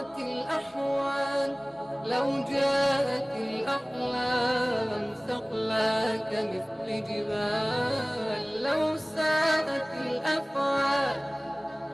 ضاقت الأحوال لو جاءت الأحلام ثقلا كمثل جبال. لو ساءت الأفعال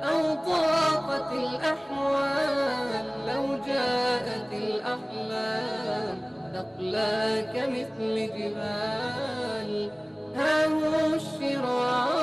أو ضاقت الأحوال لو جاءت الأحلام ثقلا كمثل جبال. ها هو الشراع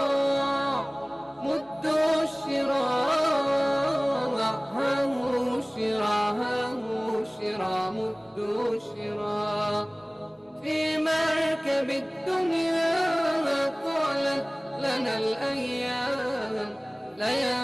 لا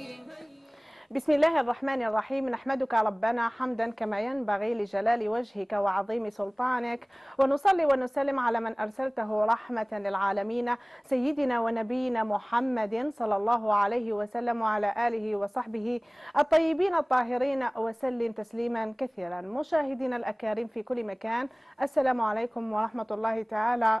بسم الله الرحمن الرحيم. نحمدك ربنا حمدا كما ينبغي لجلال وجهك وعظيم سلطانك. ونصلي ونسلم على من أرسلته رحمة للعالمين سيدنا ونبينا محمد صلى الله عليه وسلم وعلى آله وصحبه الطيبين الطاهرين. وسلم تسليما كثيرا. مشاهدينا الأكارم في كل مكان السلام عليكم ورحمة الله تعالى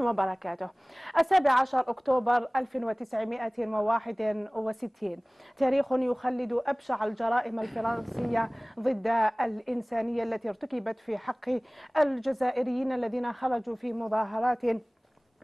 وبركاته السابع عشر أكتوبر 1961 تاريخ يخلد أبشع الجرائم الفرنسية ضد الإنسانية التي ارتكبت في حق الجزائريين الذين خرجوا في مظاهرات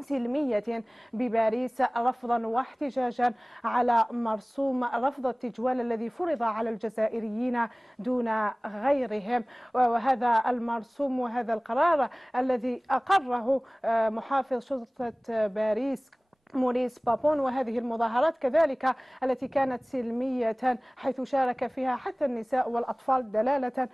سلمية بباريس رفضا واحتجاجا على مرسوم رفض التجوال الذي فرض على الجزائريين دون غيرهم. وهذا المرسوم وهذا القرار الذي أقره محافظ شرطة باريس موريس بابون وهذه المظاهرات كذلك التي كانت سلمية حيث شارك فيها حتى النساء والأطفال دلالة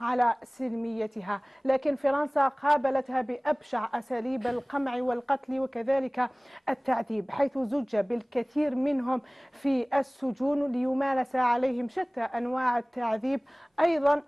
على سلميتها. لكن فرنسا قابلتها بأبشع أساليب القمع والقتل وكذلك التعذيب حيث زج بالكثير منهم في السجون ليمارس عليهم شتى أنواع التعذيب. أيضا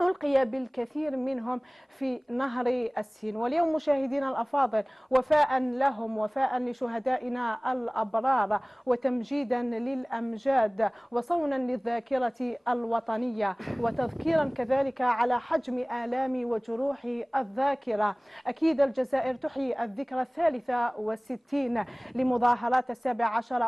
ألقي بالكثير منهم في نهر السين. واليوم مشاهدينا الأفاضل وفاء لهم وفاء لشهدائنا الأبرار وتمجيدا للأمجاد وصونا للذاكرة الوطنية وتذكيرا كذلك على حجم آلام وجروح الذاكرة. أكيد الجزائر تحيي الذكرى الثالثة والستين لمظاهرات السابع عشر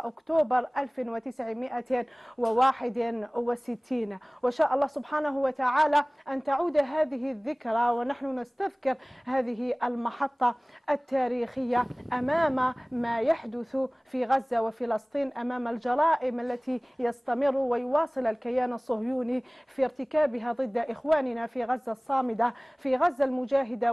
أكتوبر 1961 وشاء الله سبحانه وتعالى أن تعود هذه الذكرى ونحن نستذكر هذه المحطة التاريخية أمام ما يحدث في غزة وفلسطين أمام الجرائم التي يستمر ويواصل الكيان الصهيوني في ارتكابها ضد إخواننا في غزة الصامدة في غزة المجاهدة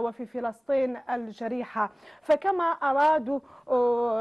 وفي فلسطين الجريحة. فكما أرادوا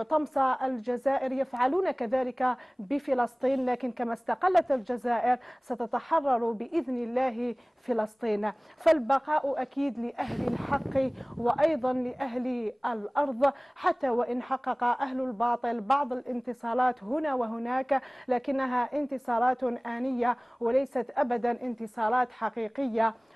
طمس الجزائر يفعلون كذلك بفلسطين لكن كما استقلت الجزائر ستتحرر بإذن الله فلسطين فالبقاء أكيد لأهل الحق وأيضا لأهل الأرض حتى وإن حقق أهل الباطل بعض الانتصارات هنا وهناك لكنها انتصارات آنية وليست أبدا انتصارات حقيقية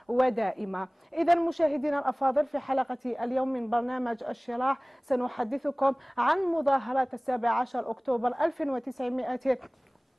ودائمة. إذا مشاهدينا الأفاضل في حلقة اليوم من برنامج الشراح سنحدثكم عن مظاهرات السابع عشر أكتوبر 1900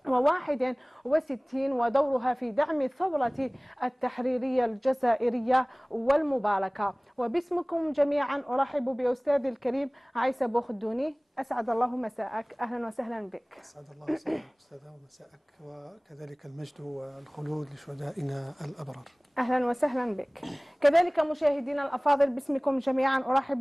وواحد وستين ودورها في دعم الثورة التحريرية الجزائرية والمباركة. وباسمكم جميعا أرحب بأستاذ الكريم عيسى بوخدوني. أسعد الله مساءك. أهلا وسهلا بك. أسعد الله مساءك أستاذة ومساءك. وكذلك المجد والخلود لشهدائنا الأبرار. أهلا وسهلا بك. كذلك مشاهدينا الأفاضل باسمكم جميعا أرحب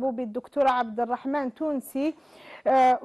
بالدكتور عبد الرحمن تونسي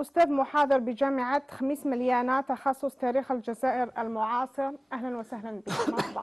أستاذ محاضر بجامعة خميس مليانة تخصص تاريخ الجزائر المعاصر. أهلا وسهلا بك.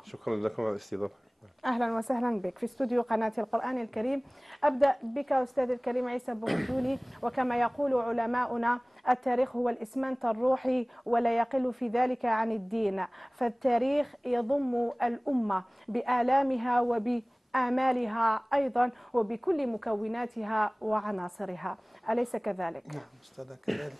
شكرا لكم على الاستضافة. أهلا وسهلا بك. في استوديو قناة القرآن الكريم أبدأ بك أستاذ الكريم عيسى بغدوني وكما يقول علماؤنا التاريخ هو الإسمنت الروحي ولا يقل في ذلك عن الدين. فالتاريخ يضم الأمة بآلامها وب آمالها أيضا وبكل مكوناتها وعناصرها. أليس كذلك؟ نعم أستاذة كذلك.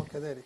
وكذلك.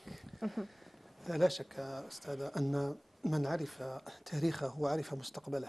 لا شك أستاذة أن من عرف تاريخه وعرف مستقبله.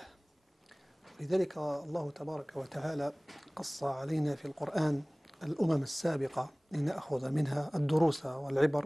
لذلك الله تبارك وتعالى قص علينا في القرآن الأمم السابقة لنأخذ منها الدروس والعبر.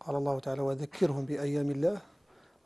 قال الله تعالى وذكرهم بأيام الله.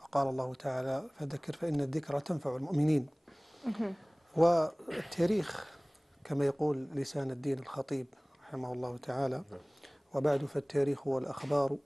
وقال الله تعالى فذكر فإن الذكرى تنفع المؤمنين. والتاريخ كما يقول لسان الدين الخطيب رحمه الله تعالى وبعد فالتاريخ والأخبار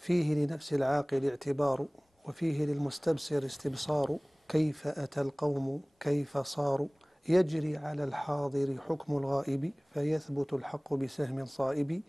فيه لنفس العاقل اعتبار وفيه للمستبصر استبصار. كيف أتى القوم؟ كيف صاروا؟ يجري على الحاضر حكم الغائب فيثبت الحق بسهم صائب.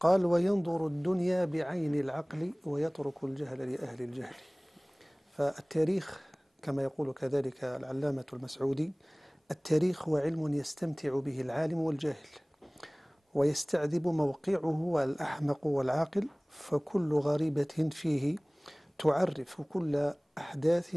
قال وينظر الدنيا بعين العقل ويترك الجهل لأهل الجهل. فالتاريخ كما يقول كذلك العلامة المسعودي التاريخ هو علم يستمتع به العالم والجاهل ويستعذب موقعه الأحمق والعاقل فكل غريبة فيه تعرف كل أحداث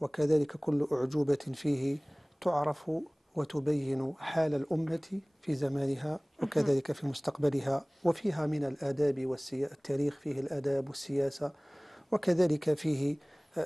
وكذلك كل أعجوبة فيه تعرف وتبين حال الأمة في زمانها وكذلك في مستقبلها وفيها من الآداب والسياسة التاريخ فيه الآداب والسياسة وكذلك فيه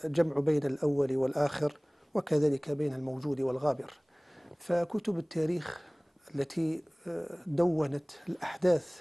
جمع بين الأول والآخر وكذلك بين الموجود والغابر. فكتب التاريخ التي دونت الأحداث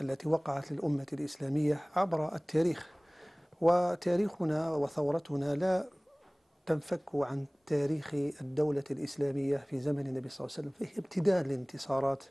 التي وقعت للأمة الإسلامية عبر التاريخ. وتاريخنا وثورتنا لا تنفك عن تاريخ الدولة الإسلامية في زمن النبي صلى الله عليه وسلم فهي ابتداء للانتصارات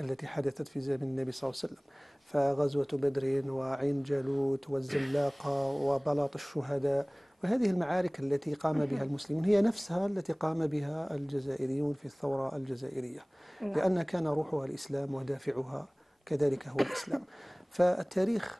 التي حدثت في زمن النبي صلى الله عليه وسلم فغزوة بدر وعين جالوت والزلاقة وبلاط الشهداء وهذه المعارك التي قام بها المسلمون هي نفسها التي قام بها الجزائريون في الثورة الجزائرية نعم. لأن كان روحها الإسلام ودافعها كذلك هو الإسلام فالتاريخ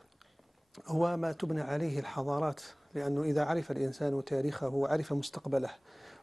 هو ما تبنى عليه الحضارات لأنه إذا عرف الإنسان تاريخه وعرف مستقبله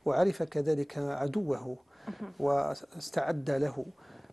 وعرف كذلك عدوه واستعد له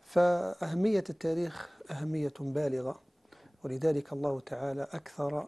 فأهمية التاريخ أهمية بالغة. ولذلك الله تعالى أكثر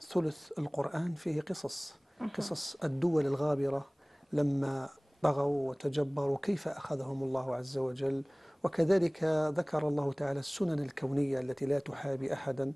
ثلث القرآن فيه قصص قصص الدول الغابرة لما طغوا وتجبروا كيف أخذهم الله عز وجل. وكذلك ذكر الله تعالى السنن الكونية التي لا تحابي أحدا.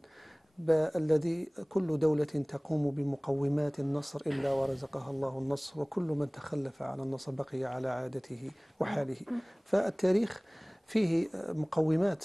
الذي كل دولة تقوم بمقومات النصر إلا ورزقها الله النصر وكل من تخلف عن النصر بقي على عادته وحاله. فالتاريخ فيه مقومات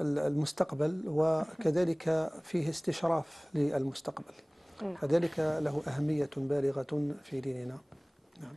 المستقبل وكذلك فيه استشراف للمستقبل. نعم. فذلك له أهمية بالغة في ديننا.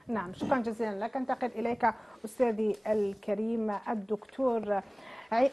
نعم. شكرا جزيلا لك. أنتقل إليك أستاذي الكريم الدكتور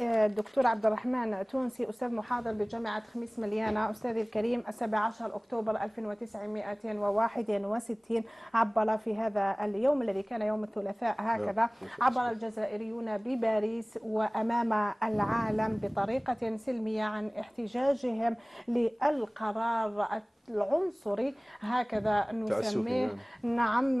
الدكتور عبد الرحمن تونسي أستاذ محاضر بجامعة خميس مليانة. أستاذي الكريم السابع عشر أكتوبر 1961 عبر في هذا اليوم الذي كان يوم الثلاثاء هكذا. عبر الجزائريون بباريس وأمام العالم بطريقة سلمية عن احتجاجهم للقرار العنصري هكذا نسميه. نعم.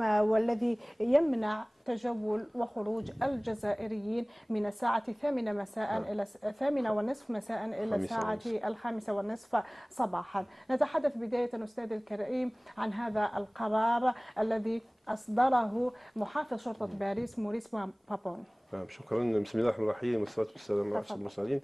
والذي يمنع تجول وخروج الجزائريين من الساعة الثامنة مساء نعم. إلى الثامنة والنصف مساء إلى الساعة الخامسة والنصف صباحا. نتحدث بداية أستاذ الكريم عن هذا القرار الذي أصدره محافظ شرطة باريس موريس بابون. نعم شكرا. بسم الله الرحمن الرحيم والصلاة والسلام على أشرف المرسلين.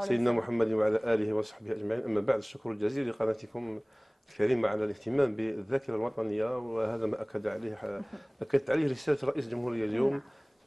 سيدنا محمد وعلى آله وصحبه أجمعين. أما بعد الشكر الجزيل لقناتكم الكريمة على الاهتمام بالذاكرة الوطنية وهذا ما أكد عليه أكدت عليه رسالة رئيس الجمهورية اليوم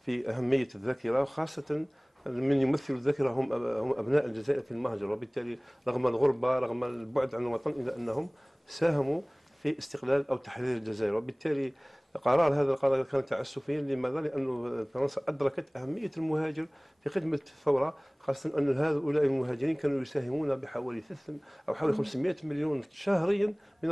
في أهمية الذاكرة خاصة من يمثل الذاكرة هم هم أبناء الجزائر في المهجر. وبالتالي رغم الغربة رغم البعد عن الوطن إلا أنهم ساهموا في استقلال أو تحرير الجزائر. وبالتالي قرار هذا القرار كان تعسفيا لماذا؟ لأن فرنسا أدركت أهمية المهاجر في خدمة الثورة خاصة أن هؤلاء المهاجرين كانوا يساهمون بحوالي ثلاث أو حوالي 500 مليون شهريا من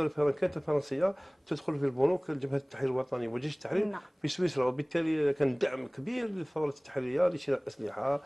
الفرنكات الفرنسية تدخل في البنوك جبهة التحرير الوطني وجيش التحرير نعم. في سويسرا وبالتالي كان دعم كبير للثورة التحريرية لشراء أسلحة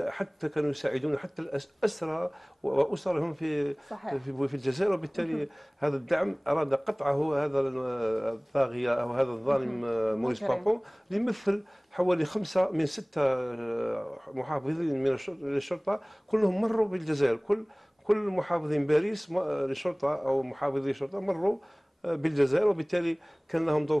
حتى كانوا يساعدون حتى الأسرى وأسرهم في صحيح. في, الجزائر. وبالتالي هذا الدعم أراد قطعه هذا الطاغية أو هذا الظالم موريس بابون ليمثل حوالي خمسة من ستة آه، محافظين من الشرطة كلهم مروا بالجزائر. كل كل محافظين باريس للشرطة أو محافظي الشرطة مروا بالجزائر وبالتالي كان لهم دور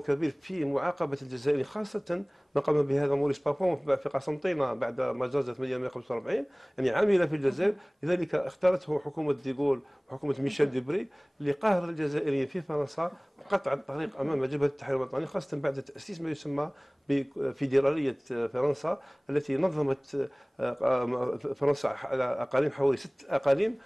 كبير في معاقبة الجزائريين خاصة ما قام بهذا موريس بابون في قسنطينة بعد ما جازت 145 يعني عمل في الجزائر. لذلك اختارته حكومة ديغول وحكومة ميشيل ديبري لقهر الجزائريين في فرنسا وقطع الطريق أمام جبهة التحرير الوطني خاصة بعد تأسيس ما يسمى بفيدرالية فرنسا التي نظمت آه، فرنسا على أقاليم حوالي ست أقاليم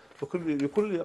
وكل لكل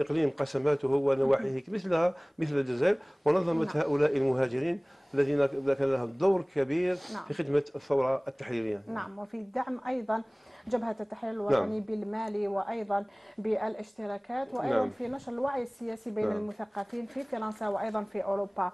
إقليم قسماته ونواحيه مثلها مثل الجزائر ونظمت نعم. هؤلاء المهاجرين الذين كان لهم دور كبير نعم. في خدمة الثورة التحريرية نعم وفي دعم أيضا جبهة التحرير الوطني نعم. بالمال وأيضا بالاشتراكات وأيضا نعم. في نشر الوعي السياسي بين نعم. المثقفين في فرنسا وأيضا في أوروبا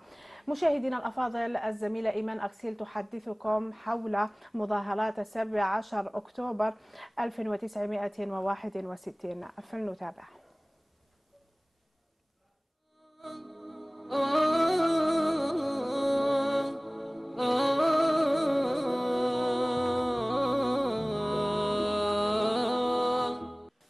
مشاهدينا الأفاضل الزميلة إيمان أكسيل تحدثكم حول مظاهرات 17 أكتوبر 1961 فلنتابع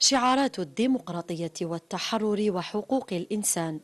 شعارات الديمقراطية والتحرر وحقوق الإنسان.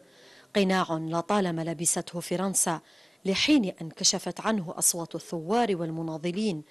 قناع لطالما لبسته فرنسا لحين أن كشفت عنه أصوات الثوار والمناضلين.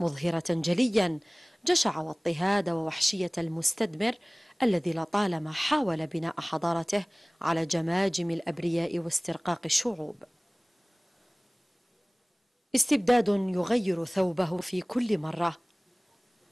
مظهرة جليا جشع واضطهاد ووحشية المستدمر الذي لطالما حاول بناء حضارته على جماجم الأبرياء واسترقاق الشعوب. استبداد يغير ثوبه في كل مرة.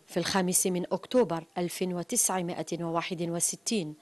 في الخامس من أكتوبر 1961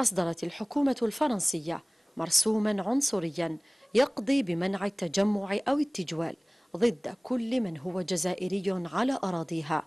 أصدرت الحكومة الفرنسية مرسوما عنصريا يقضي بمنع التجمع أو التجوال ضد كل من هو جزائري على أراضيها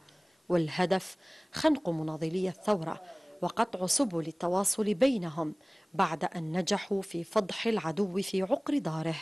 والهدف خنق مناضلي الثورة وقطع سبل التواصل بينهم بعد أن نجحوا في فضح العدو في عقر داره.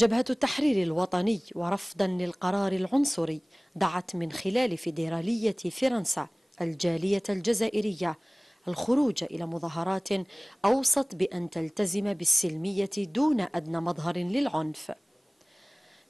جبهة التحرير الوطني ورفضا للقرار العنصري دعت من خلال فيدرالية فرنسا الجالية الجزائرية الخروج إلى مظاهرات أوصت بأن تلتزم بالسلمية دون أدنى مظهر للعنف.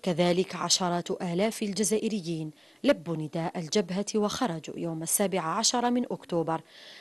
كذلك عشرات آلاف الجزائريين لبوا نداء الجبهة وخرجوا يوم السابع عشر من أكتوبر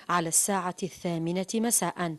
على الساعة الثامنة مساءً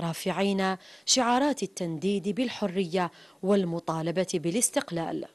رافعين شعارات التنديد بالحرية والمطالبة بالاستقلال.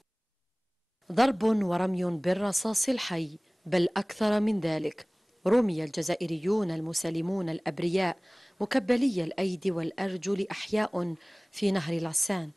ضرب ورمي بالرصاص الحي بل أكثر من ذلك. رمي الجزائريون المسالمون الأبرياء مكبلي الأيدي والأرجل أحياء في نهر لاسان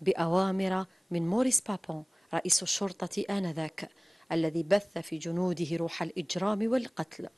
بأوامر من موريس بابون رئيس الشرطة آنذاك الذي بث في جنوده روح الإجرام والقتل.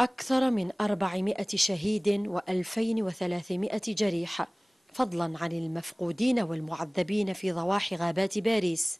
أكثر من 400 شهيد و2300 جريح فضلا عن المفقودين والمعذبين في ضواحي غابات باريس.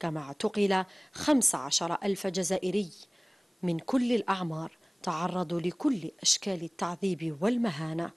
كما اعتقل 15 ألف جزائري. من كل الأعمار تعرضوا لكل أشكال التعذيب والمهانة.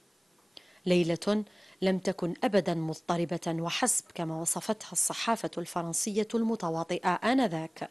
ليلة لم تكن أبدا مضطربة وحسب كما وصفتها الصحافة الفرنسية المتواطئة آنذاك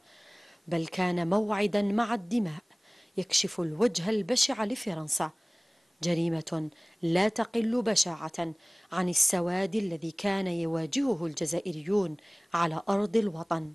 بل كان موعدا مع الدماء. يكشف الوجه البشع لفرنسا. جريمة لا تقل بشاعة عن السواد الذي كان يواجهه الجزائريون على أرض الوطن.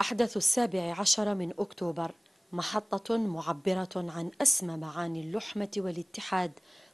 أحدث السابع عشر من أكتوبر محطة معبرة عن أسمى معاني اللحمة والاتحاد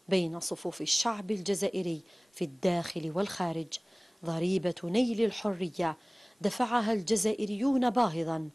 بين صفوف الشعب الجزائري في الداخل والخارج. ضريبة نيل الحرية دفعها الجزائريون باهظا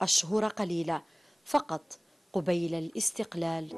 أشهر قليلة فقط قبيل الاستقلال.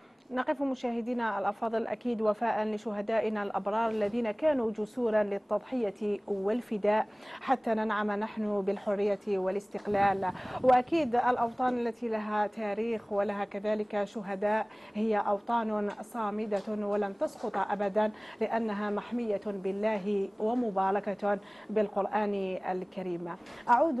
نقف مشاهدينا الأفاضل أكيد وفاء لشهدائنا الأبرار الذين كانوا جسورا للتضحية والفداء حتى ننعم نحن بالحرية والاستقلال. وأكيد الأوطان التي لها تاريخ ولها كذلك شهداء هي أوطان صامدة ولن تسقط أبدا لأنها محمية بالله ومباركة بالقرآن الكريم. أعود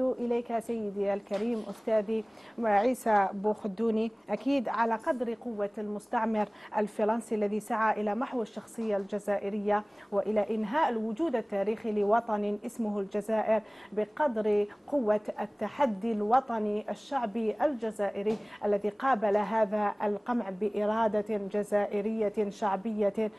إليك سيدي الكريم أستاذي عيسى بوخدوني. أكيد على قدر قوة المستقبل المستعمر الفرنسي الذي سعى إلى محو الشخصية الجزائرية وإلى إنهاء الوجود التاريخي لوطن اسمه الجزائر بقدر قوة التحدي الوطني الشعبي الجزائري الذي قابل هذا القمع بإرادة جزائرية شعبية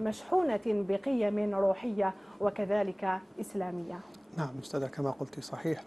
مشحونة بقيم روحية وكذلك إسلامية. نعم أستاذة كما قلت صحيح.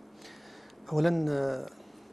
أولا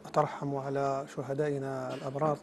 أترحم على شهدائنا الأبرار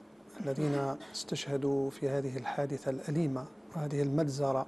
الذين استشهدوا في هذه الحادثة الأليمة وهذه المجزرة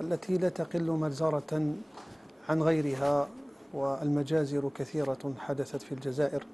التي لا تقل مجزرة عن غيرها والمجازر كثيرة حدثت في الجزائر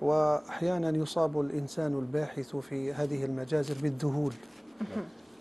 وأحيانا يصاب الإنسان الباحث في هذه المجازر بالذهول.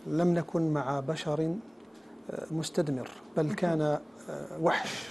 لم نكن مع بشر آه، مستدمر بل كان آه، وحش.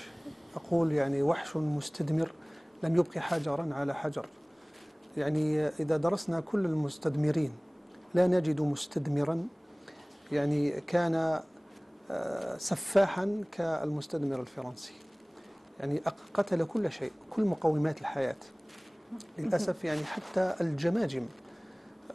أقول يعني وحش مستدمر لم يبقي حجرا على حجر. يعني إذا درسنا كل المستدمرين لا نجد مستدمرا. يعني كان آه، سفاحا كالمستدمر الفرنسي. يعني قتل كل شيء كل مقومات الحياة. للأسف يعني حتى الجماجم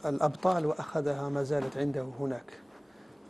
الأبطال وأخذها ما زالت عنده هناك.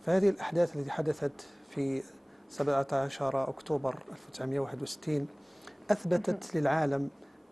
فهذه الأحداث التي حدثت في 17 أكتوبر 1961 أثبتت للعالم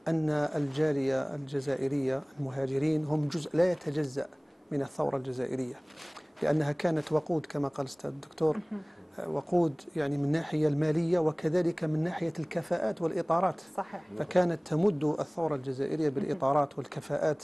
أن الجالية الجزائرية المهاجرين هم جزء لا يتجزأ من الثورة الجزائرية لأنها كانت وقود كما قال الأستاذ الدكتور وقود يعني من الناحية المالية وكذلك من ناحية الكفاءات والإطارات. صحيح. فكانت تمد الثورة الجزائرية بالإطارات والكفاءات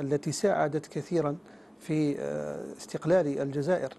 التي ساعدت كثيرا في آه، استقلال الجزائر.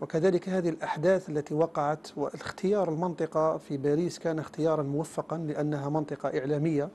وكذلك هذه الأحداث التي وقعت واختيار المنطقة في باريس كان اختيارا موفقا لأنها منطقة إعلامية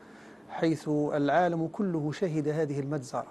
حيث العالم كله شهد هذه المجزرة.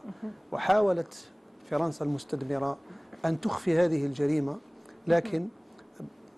وحاولت فرنسا المستدمرة أن تخفي هذه الجريمة لكن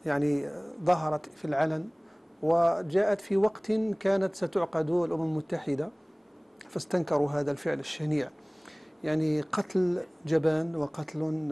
يعني ظهرت في العلن وجاءت في وقت كانت ستعقد الأمم المتحدة فاستنكروا هذا الفعل الشنيع. يعني قتل جبان وقتل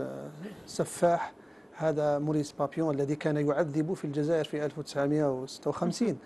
سفاح هذا موريس بابيون الذي كان يعذب في الجزائر في 1956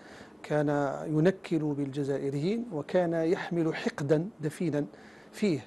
كان ينكل بالجزائريين وكان يحمل حقدا دفينا فيه.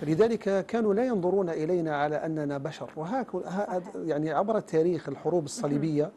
فلذلك كانوا لا ينظرون إلينا على أننا بشر. وهكذا يعني عبر التاريخ الحروب الصليبية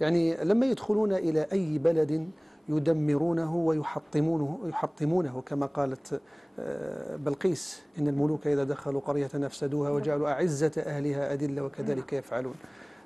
يعني لما يدخلون إلى أي بلد يدمرونه ويحطمونه يحطمونه كما قالت آه، بلقيس إن الملوك إذا دخلوا قرية أفسدوها وجعلوا أعزة أهلها أذلة وكذلك يفعلون.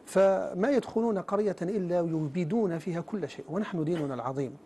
فما يدخلون قرية إلا يبيدون فيها كل شيء ونحن ديننا العظيم.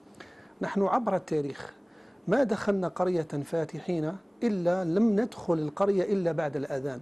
نحن عبر التاريخ ما دخلنا قرية فاتحين إلا لم ندخل القرية إلا بعد الأذان.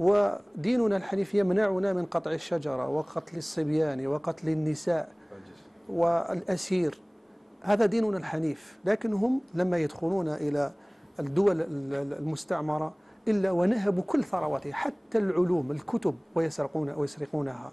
وديننا الحنيف يمنعنا من قطع الشجرة وقتل الصبيان وقتل النساء والأسير. هذا ديننا الحنيف لكن هم لما يدخلون إلى الدول المستعمرة إلا ونهبوا كل ثرواتها حتى العلوم الكتب ويسرقون ويسرقونها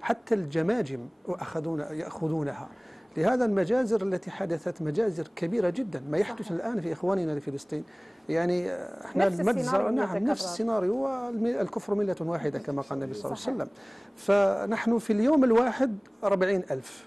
حتى الجماجم وأخذون يأخذونها. لهذا المجازر التي حدثت مجازر كبيرة جدا ما يحدث صحيح. الآن في إخواننا في فلسطين. يعني إحنا المجزر نعم نفس السيناريو الكفر ملة واحدة كما قال النبي صلى الله عليه وسلم. فنحن في اليوم الواحد أربعين ألف.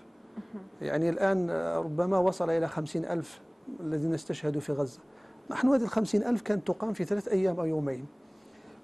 يعني الآن ربما وصل إلى خمسين ألف الذين استشهدوا في غزة. نحن هذه الخمسين ألف كانت تقام في ثلاث أيام أو يومين.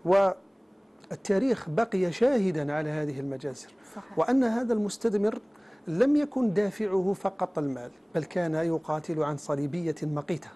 والتاريخ بقي شاهدا على هذه المجازر. صحيح. وأن هذا المستدمر لم يكن دافعه فقط المال بل كان يقاتل عن صليبية مقيتة.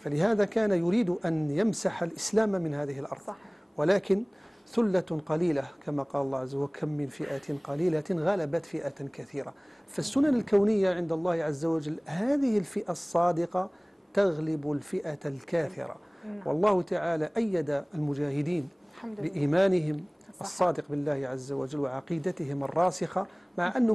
فلهذا كان يريد أن يمسح الإسلام من هذه الأرض. صحيح. ولكن ثلة قليلة كما قال الله عز وجل كم من فئة قليلة غلبت فئة كثيرة. فالسنن الكونية عند الله عز وجل هذه الفئة الصادقة تغلب الفئة الكافرة. نعم. والله تعالى أيد المجاهدين بإيمانهم الصادق بالله عز وجل وعقيدتهم الراسخة مع أن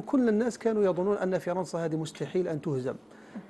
كل الناس كانوا يظنون أن فرنسا هذه مستحيل أن تهزم.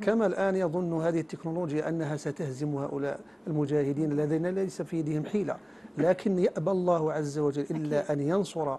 كما الآن يظن هذه التكنولوجيا أنها ستهزم هؤلاء المجاهدين الذين ليس في يدهم حيلة. لكن يأبى الله عز وجل إلا أن ينصر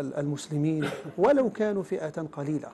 المسلمين ولو كانوا فئة قليلة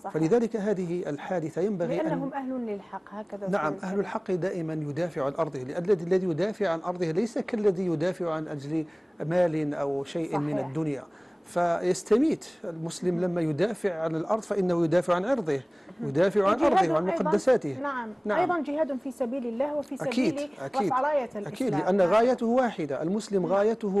فلذلك هذه الحادثة ينبغي لأنهم أهل للحق هكذا نعم أهل الحق دائما يدافع عن أرضه الذي يدافع عن أرضه ليس كالذي يدافع عن أجل مال أو شيء صحيح. من الدنيا فيستميت المسلم لما يدافع عن الأرض فإنه يدافع عن عرضه يدافع عن أرضه وعن مقدساته نعم. نعم أيضا جهاد في سبيل الله وفي سبيل أكيد. أكيد. رفع راية الإسلام أكيد لأن نعم. غايته واحدة المسلم نعم. غايته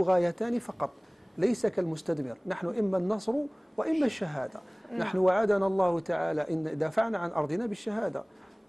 غايتان فقط ليس كالمستدمر نحن إما النصر وإما الشهادة. نعم. نحن وعدنا الله تعالى إن دافعنا عن أرضنا بالشهادة.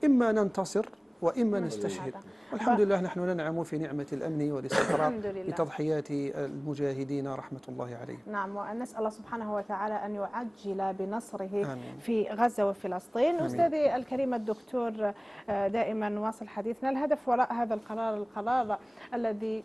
إما ننتصر وإما نستشهد. والحمد لله نحن ننعم في نعمة الأمن والإستقرار بتضحيات المجاهدين رحمة الله عليهم. نعم ونسأل الله سبحانه وتعالى أن يعجل بنصره آمين. في غزة وفلسطين. أستاذي الكريم الدكتور آه، دائما نواصل حديثنا. الهدف وراء هذا القرار القرار الذي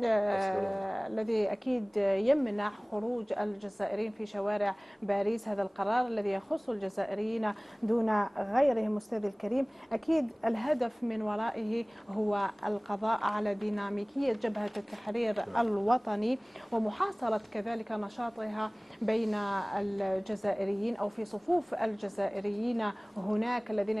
الذي أكيد يمنع خروج الجزائريين في شوارع باريس. هذا القرار الذي يخص الجزائريين دون غيرهم. أستاذ الكريم أكيد الهدف من ورائه هو القضاء على ديناميكية جبهة التحرير الوطني ومحاصرة كذلك نشاطها بين الجزائريين أو في صفوف الجزائريين هناك الذين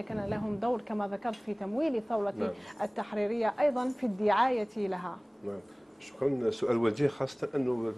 كان لهم دور كما ذكرت في تمويل الثورة نعم. التحريرية أيضا في الدعاية لها. نعم. شكرا. سؤال وجيه خاصة أنه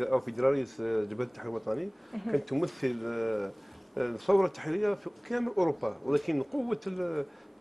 أو فيدرالية جبهة التحرير الوطني كانت تمثل آه، الثورة التحريرية في كامل أوروبا ولكن قوة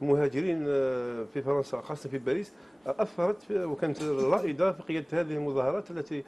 المهاجرين آه، في فرنسا خاصة في باريس أثرت وكانت رائدة في قيادة هذه المظاهرات التي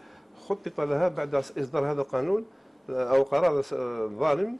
خطط لها بعد إصدار هذا القانون آه، أو قرار ظالم.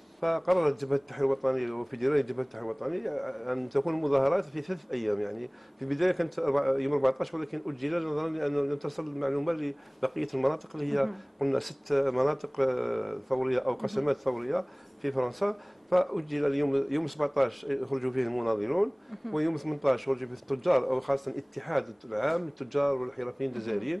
فقررت جبهه التحرير الوطني وفيدراليه جبهه التحرير الوطني أن تكون المظاهرات في ثلاث أيام يعني. في البداية كانت يوم 14 ولكن أجل نظرا لأنه لم تصل المعلومة لبقية المناطق اللي هي قلنا ست مناطق آه، ثوريه أو قسمات ثوريه في فرنسا. فأجل اليوم يوم 17 يخرجوا فيه المناضلون ويوم 18 يخرجوا فيه التجار أو خاصة الاتحاد العام للتجار والحرفيين الجزائريين.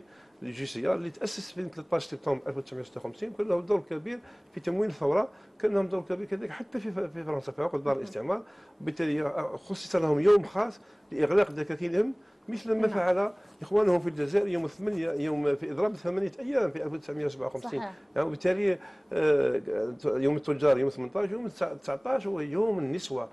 ال AGTA سي اللي تأسس في 13 سبتمبر 1956 كان له دور كبير في تمويل الثورة كان لهم دور كبير كذلك حتى في في فرنسا في عقر دار الاستعمار. وبالتالي خصص لهم يوم خاص لإغلاق دكاكينهم مثل ما نعم. فعل إخوانهم في الجزائر يوم 8 يوم في إضراب ثمانيه أيام في 1957 صحيح. يعني وبالتالي آه، يوم التجار يوم 18 يوم 19 هو يوم النسوة.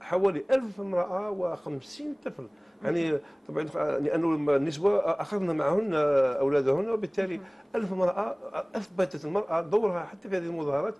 حوالي 1000 امرأة و50 طفل. يعني طبعا لأنه النسوة اخذنا معهن أولادهن وبالتالي ألف امرأة أثبتت المرأة دورها حتى في هذه المظاهرات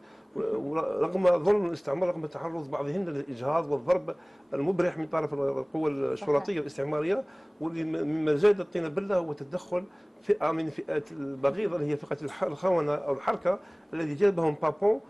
رغم ظلم الاستعمار رغم تعرض بعضهن للإجهاض والضرب المبرح من طرف القوى الشرطية الاستعمارية واللي مما زاد الطين بله هو تدخل فئة من فئات البغيضة اللي هي فئة الخونة أو الحركة الذي جلبهم بابون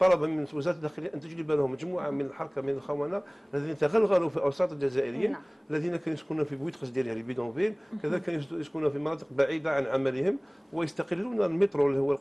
طلب من وزارة الداخلية أن تجلب لهم مجموعة من الحركة من الخونة الذين تغلغلوا في أوساط الجزائريين نعم. الذين كانوا يسكنون في بويتقس ديالها لي بيدونفيل كذلك كانوا يسكنون في مناطق بعيدة عن عملهم ويستقلون المترو اللي هو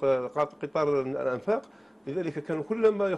قطار الأنفاق. لذلك كانوا كلما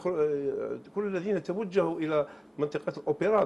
كل الذين توجهوا إلى منطقة الأوبرا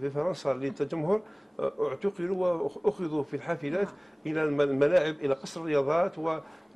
في فرنسا للتجمهر اعتقلوا واخذوا في الحافلات إلى الملاعب إلى قصر الرياضات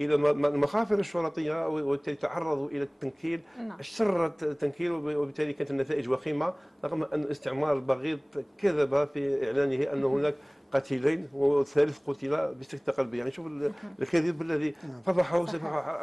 والى المخافر الشرطية وبالتالي تعرضوا إلى التنكيل نعم. الشر التنكيل وبالتالي كانت النتائج وخيمة رغم أن الاستعمار البغيض كذب في إعلانه أن هناك قتيلين والثالث قتل بسكتة قلبية يعني شوف الكذب الذي نعم. فضحوا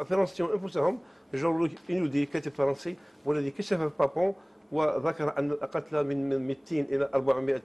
الفرنسيون أنفسهم جون انودي كاتب فرنسي والذي كشف بابون وذكر أن القتلى من 200 إلى 400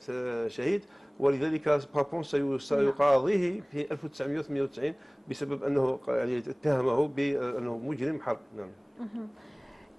شهيد. ولذلك بابون سيقاضيه في 1998 بسبب أنه يعني اتهمه بانه مجرم حرب. نعم.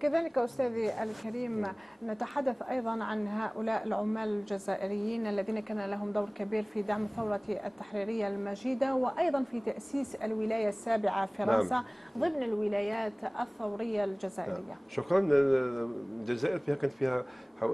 كذلك أستاذي الكريم نتحدث أيضا عن هؤلاء العمال الجزائريين الذين كان لهم دور كبير في دعم الثورة التحريرية المجيدة وأيضا في تأسيس الولاية السابعة فرنسا نعم. ضمن الولايات الثورية الجزائرية نعم. شكرا الجزائر فيها كانت فيها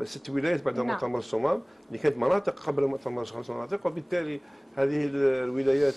ست ولايات بعد نعم. مؤتمر الصمام اللي كانت مناطق قبل مؤتمر خمس مناطق وبالتالي هذه الولايات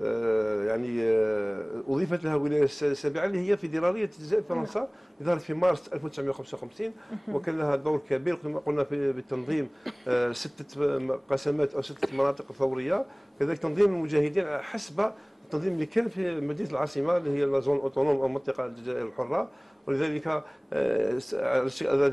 آه، يعني آه، أضيفت لها ولاية السابعة اللي هي فيدراليه الجزائر فرنسا ظهرت في مارس 1955 وكان لها دور كبير كما قلنا في بالتنظيم آه، ستة قسمات أو ستة مناطق ثوريه كذلك تنظيم المجاهدين حسب التنظيم اللي كان في مدينة العاصمة اللي هي لا زون أوتونوم أو منطقة الجزائر الحرة. ولذلك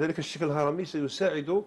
ذلك الشكل الهرمي سيساعد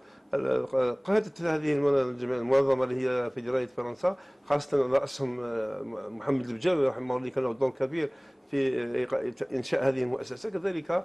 قادة هذه المنظمة اللي هي فيدرالية فرنسا خاصة رأسهم آه، محمد البجاوي رحمه الله كان له دور كبير في إنشاء هذه المؤسسة. كذلك آه،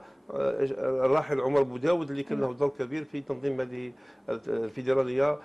الراحل عمر بوداود اللي كان له دور كبير في تنظيم هذه الفيدرالية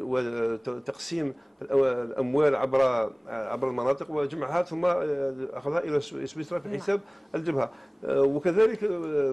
وتقسيم الأموال عبر عبر المناطق وجمعها ثم آه، أخذها إلى سويسرا في حساب الجبهة. آه، وكذلك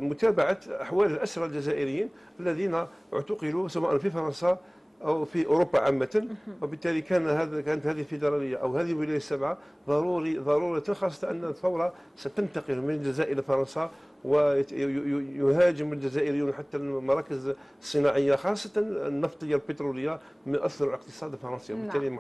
متابعة أحوال الأسرى الجزائريين الذين اعتقلوا سواء في فرنسا أو في أوروبا عامة وبالتالي كان هذا كانت هذه الفيدراليه أو هذه الولايه السبعه ضروري ضرورة خاصة أن الثورة ستنتقل من الجزائر إلى فرنسا ويهاجم الجزائريون حتى المراكز الصناعية خاصة النفطيه البترولية من أثر الاقتصاد الفرنسي وبالتالي نعم.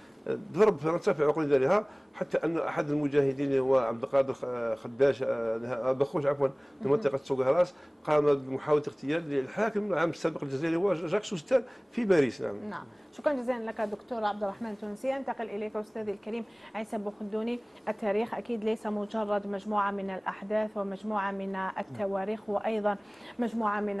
ضرب فرنسا في عقول ذلها حتى أن أحد المجاهدين هو عبد القادر خداش آه، بخوش عفوا في منطقه سوق هراس قام بمحاولة اغتيال الحاكم العام السابق الجزائري هو جاك سوستان في باريس نعم. نعم. شكرا جزيلا لك دكتور عبد الرحمن التونسي. أنتقل إليك أستاذي الكريم عيسى بوخدوني. التاريخ أكيد ليس مجرد مجموعة من الأحداث ومجموعة من التواريخ وأيضا مجموعة من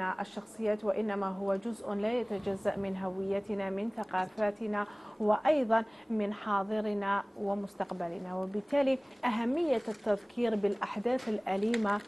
الشخصيات وإنما هو جزء لا يتجزأ من هويتنا من ثقافاتنا وأيضا من حاضرنا ومستقبلنا. وبالتالي أهمية التذكير بالأحداث الأليمة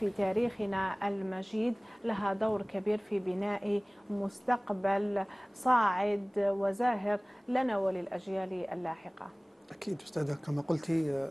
في تاريخنا المجيد لها دور كبير في بناء مستقبل صاعد وزاهر لنا وللأجيال اللاحقة. أكيد أستاذة كما قلت آه،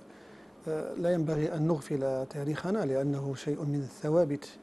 آه، لا ينبغي أن نغفل تاريخنا لأنه شيء من الثوابت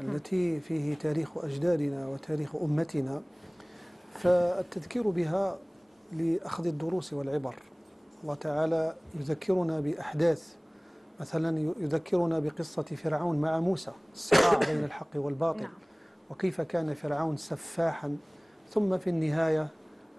التي فيه تاريخ أجدادنا وتاريخ أمتنا. فالتذكير بها لأخذ الدروس والعبر. الله تعالى يذكرنا بأحداث مثلا يذكرنا بقصة فرعون مع موسى الصراع بين الحق والباطل. نعم. وكيف كان فرعون سفاحا. ثم في النهاية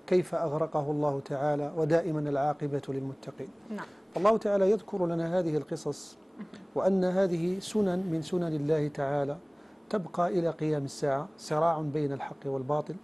كيف أغرقه الله تعالى ودائما العاقبة للمتقين. نعم. الله تعالى يذكر لنا هذه القصص وأن هذه سنن من سنن الله تعالى تبقى إلى قيام الساعة صراع بين الحق والباطل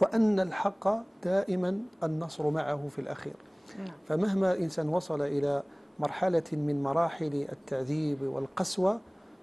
وأن الحق دائما النصر معه في الأخير. نعم. فمهما الإنسان وصل إلى مرحلة من مراحل التعذيب والقسوة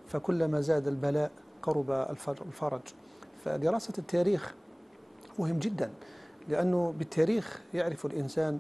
فكلما زاد البلاء قرب الفرج. فدراسة التاريخ مهم جدا لأنه بالتاريخ يعرف الإنسان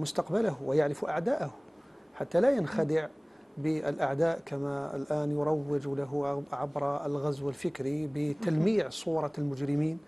مستقبله ويعرف أعداءه. حتى لا ينخدع بالأعداء كما الآن يروج له عبر الغزو الفكري بتلميع صورة المجرمين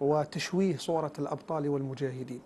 وتشويه صورة الأبطال والمجاهدين.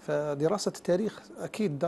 فدراسة التاريخ أكيد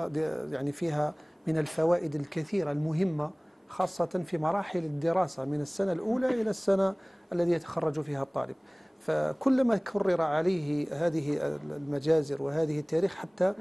يعني فيها من الفوائد الكثيرة المهمة خاصة في مراحل الدراسة من السنة الأولى إلى السنة الذي يتخرج فيها الطالب. فكلما كرر عليه هذه المجازر وهذه التاريخ حتى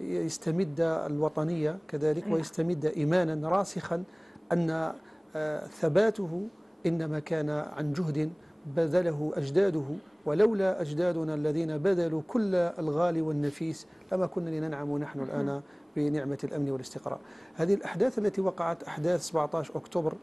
يستمد الوطنية كذلك نعم. ويستمد إيمانا راسخا أن آه، ثباته إنما كان عن جهد بذله أجداده ولولا أجدادنا الذين بذلوا كل الغالي والنفيس لما كنا لننعم نحن الآن بنعمة الأمن والاستقرار. هذه الأحداث التي وقعت أحداث 17 أكتوبر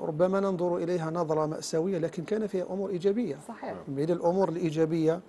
ربما ننظر إليها نظرة مأساوية لكن كان فيها أمور إيجابية. صحيح. من الأمور الإيجابية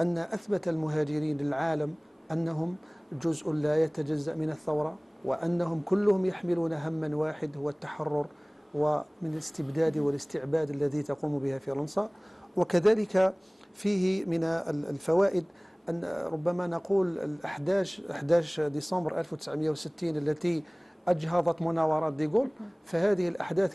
أن أثبت المهاجرين للعالم أنهم جزء لا يتجزأ من الثورة وأنهم كلهم يحملون هما واحد هو التحرر ومن الاستبداد والاستعباد الذي تقوم بها فرنسا. وكذلك فيه من الفوائد أن ربما نقول ال 11 11 ديسمبر 1960 التي أجهضت مناورات ديغول فهذه الأحداث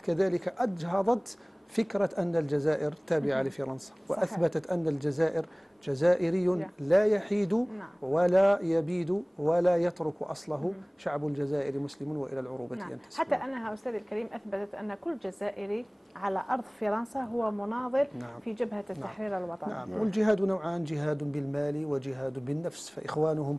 كذلك أجهضت فكرة أن الجزائر تابعة لفرنسا وأثبتت أن الجزائر جزائري لا يحيد نعم. ولا يبيد ولا يترك أصله شعب الجزائر مسلم وإلى العروبة نعم. ينتسب حتى أنها أستاذ الكريم أثبتت أن كل جزائري على أرض فرنسا هو مناظر نعم. في جبهة نعم. التحرير نعم. الوطني نعم. والجهاد نوعان جهاد بالمال وجهاد بالنفس فإخوانهم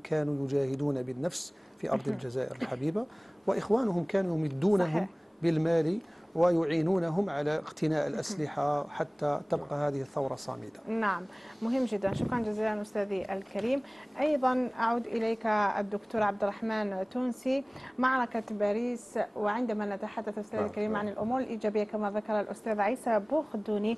كانوا يجاهدون بالنفس في أرض الجزائر الحبيبة وإخوانهم كانوا يمدونهم صحيح. بالمال ويعينونهم على اقتناء الأسلحة حتى تبقى هذه الثورة صامدة. نعم مهم جدا. شكرا جزيلا أستاذي الكريم. أيضا أعود إليك الدكتور عبد الرحمن تونسي. معركة باريس وعندما نتحدث أستاذ نعم، الكريم عن نعم. الأمور الإيجابية كما ذكر الأستاذ عيسى بوخدوني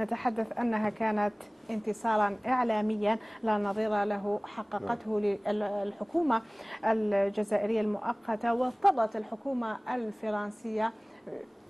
نتحدث أنها كانت انتصارا إعلاميا. لا نظير له حققته نعم. الحكومة الجزائرية المؤقتة واضطرت الحكومة الفرنسية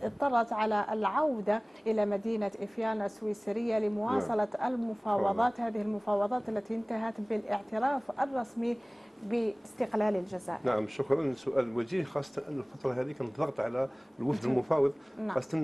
اضطرت على العودة إلى مدينة إفيانا السويسرية لمواصلة نعم. المفاوضات. هذه المفاوضات التي انتهت بالاعتراف الرسمي باستقلال الجزائر. نعم شكرا. سؤال وجيه خاصة أن الفترة هذه كان الضغط على الوفد المفاوض نعم. خاصة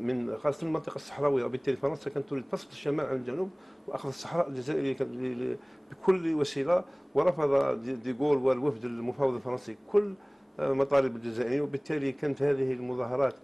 من خاصة المنطقة الصحراوية. وبالتالي فرنسا كانت تريد تفصل الشمال عن الجنوب وأخذ الصحراء الجزائرية بكل وسيلة ورفض ديغول والوفد المفاوض الفرنسي. كل مطالب الجزائريين وبالتالي كانت هذه المظاهرات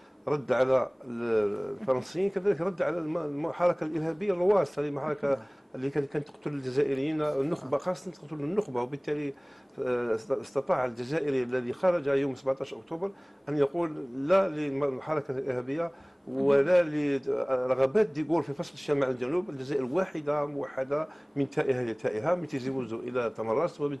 رد على الفرنسيين كذلك رد على الحركه الإرهابية الرواس هذه المحركه اللي كانت تقتل الجزائريين النخبة خاصة تقتل النخبة. وبالتالي آه، استطاع الجزائري الذي خرج يوم 17 أكتوبر أن يقول لا للحركه الإرهابية ولا لرغبات ديغول في فصل الشمال الجنوب الجزائر واحدة موحدة من تائها إلى تائها من تيزي وزو إلى تمنراست ومن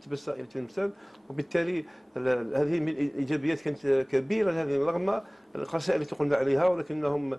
تبسة إلى تلمسان وبالتالي هذه من الايجابيات كانت كبيرة لهذه رغم الخسائر التي قلنا عليها ولكنهم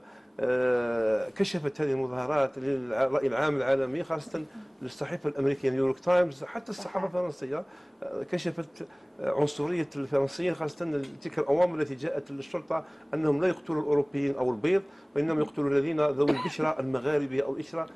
كشفت هذه المظاهرات للرأي العام العالمي خاصة للصحيفة الأمريكية نيويورك تايمز حتى الصحافة الفرنسية آه، كشفت عنصرية الفرنسيين خاصة تلك الأوامر التي جاءت للشرطة أنهم لا يقتلوا الأوروبيين أو البيض وإنما يقتلوا الذين ذوي البشرة المغاربية أو البشرة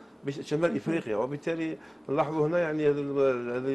شمال إفريقيا. وبالتالي نلاحظ هنا يعني هذه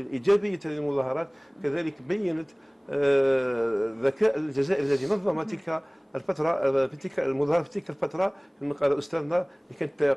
الإيجابية هذه المظاهرات كذلك بينت آه، ذكاء الجزائر الذي نظم تلك الفترة في تلك المظاهرة في تلك الفترة كما قال أستاذنا كانت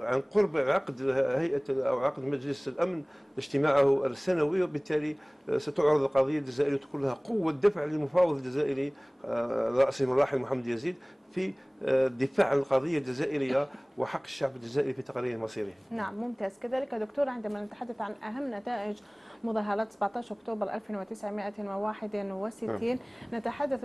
عن قرب عقد هيئة أو عقد مجلس الأمن اجتماعه السنوي وبالتالي ستعرض القضية الجزائرية وتكون لها قوة دفع للمفاوض الجزائري راسه الراحل محمد يزيد في الدفاع عن القضية الجزائرية وحق الشعب الجزائري في تقرير مصيره. نعم ممتاز كذلك دكتور عندما نتحدث عن أهم نتائج مظاهرات 17 أكتوبر 1961 نعم. نتحدث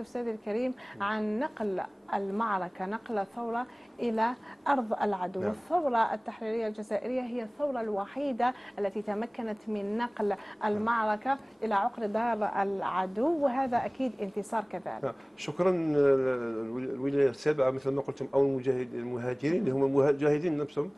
أستاذ الكريم عن نقل المعركة نقل الثورة إلى أرض العدو نعم. الثورة التحريرية الجزائرية هي الثورة الوحيدة التي تمكنت من نقل المعركة إلى عقر دار العدو وهذا أكيد انتصار كذلك نعم. شكرا الولاية السابعة مثل ما قلتم المجاهد المهاجرين اللي هم المجاهدين نفسهم.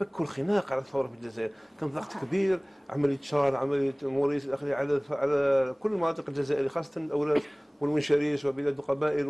فكوا الخناق على الثورة في الجزائر. كان ضغط كبير عملية شار عملية موريس الاخرى على على كل المناطق الجزائرية خاصة الاوراس والمنشريس وبلاد القبائل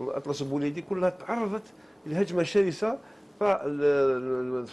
وأطلس البوليدي كلها تعرضت لهجمة شرسة. فجبهه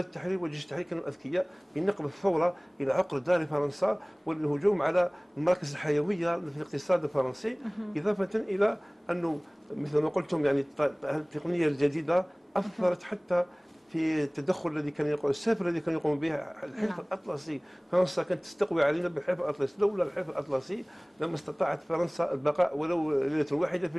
التحرير والجيش التحرير كانوا أذكياء بنقل الثورة إلى عقر دار فرنسا والهجوم على المراكز الحيوية في الاقتصاد الفرنسي إضافة إلى أنه مثل ما قلتم يعني التقنية الجديدة أثرت حتى في التدخل الذي كان يقوم السفر الذي كان يقوم به الحلف نعم. الأطلسي. فرنسا كانت تستقوي علينا بالحلف الأطلسي لولا الحلف الأطلسي لما استطاعت فرنسا البقاء ولو ليلة واحدة في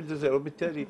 الجزائر. وبالتالي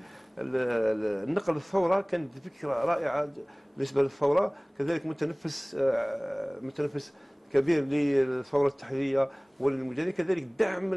نقل الثورة كانت فكرة رائعة بالنسبة للثورة. كذلك متنفس آه، متنفس كبير للثورة التحريرية وللمجاهدين. كذلك دعم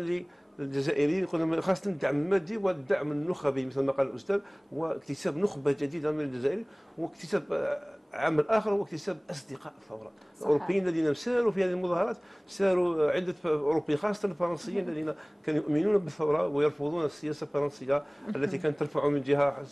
الجزائريين خاصة الدعم المادي والدعم النخبي مثل ما قال الأستاذ واكتساب نخبة جديدة من الجزائر واكتساب آه، عمل آخر هو اكتساب اصدقاء الثوره الأوروبيين الذين ساروا في هذه المظاهرات ساروا عدة اوروبيين خاصة الفرنسيين الذين كانوا يؤمنون بالثورة ويرفضون السياسة الفرنسية التي كانت ترفع من جهة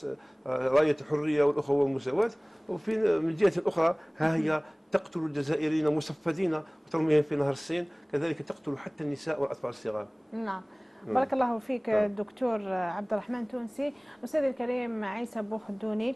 آه، راية الحرية والأخوة والمساواة. وفي من جهة أخرى ها هي تقتل الجزائريين مصفدين وترميهم في نهر السين كذلك تقتل حتى النساء والأطفال الصغار. نعم. بارك الله فيك نعم. دكتور عبد الرحمن تونسي. أستاذ الكريم عيسى بوخدوني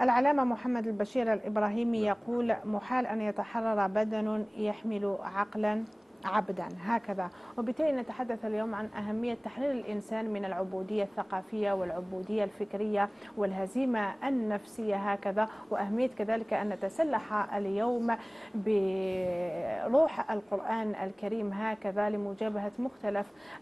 العلامة محمد البشير الإبراهيمي يقول محال أن يتحرر بدن يحمل عقلا عبدا. هكذا. وبالتالي نتحدث اليوم عن أهمية تحرير الإنسان من العبودية الثقافية والعبودية الفكرية والهزيمة النفسية. هكذا. وأهمية كذلك أن نتسلح اليوم بروح القرآن الكريم. هكذا. لمجابهة مختلف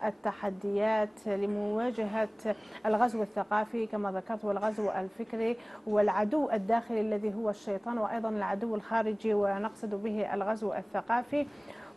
التحديات لمواجهة الغزو الثقافي كما ذكرت والغزو الفكري والعدو الداخلي الذي هو الشيطان وأيضا العدو الخارجي. ونقصد به الغزو الثقافي.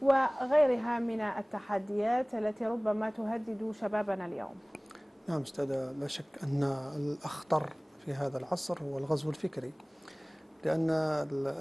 وغيرها من التحديات التي ربما تهدد شبابنا اليوم. نعم أستاذة لا شك أن الأخطر في هذا العصر هو الغزو الفكري لأن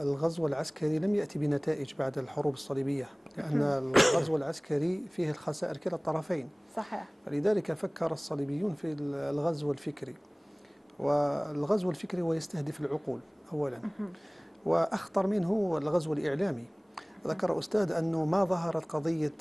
الغزو العسكري لم يأتي بنتائج بعد الحروب الصليبية لأن الغزو العسكري فيه الخسائر كلا الطرفين. صحيح. فلذلك فكر الصليبيون في الغزو الفكري والغزو الفكري هو يستهدف العقول أولا. وأخطر منه الغزو الإعلامي. ذكر أستاذ أنه ما ظهرت قضية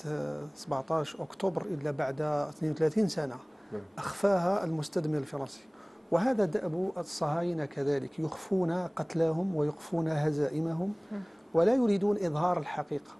17 آه، أكتوبر إلا بعد 32 سنة. نعم. أخفاها المستدمر الفرنسي. وهذا دأب الصهاينة كذلك. يخفون قتلاهم ويخفون هزائمهم نعم. ولا يريدون إظهار الحقيقة.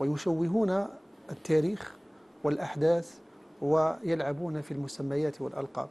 ويشوهون التاريخ والأحداث ويلعبون في المسميات والألقاب.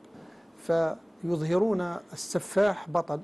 فيظهرون السفاح بطل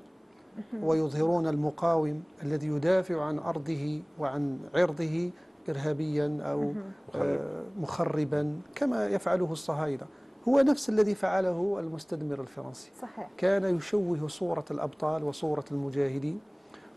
ويظهرون المقاوم الذي يدافع عن أرضه وعن عرضه إرهابيا أو آه، مخربا كما يفعله الصهاينة. هو نفس الذي فعله المستدمر الفرنسي. صحيح. كان يشوه صورة الأبطال وصورة المجاهدين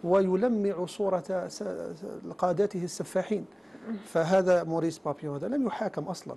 ويلمع صورة قادته السفاحين. فهذا موريس بابيون هذا لم يحاكم أصلا.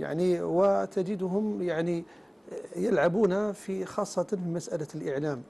يعني وتجدهم يعني يلعبون في خاصة في مسألة الإعلام.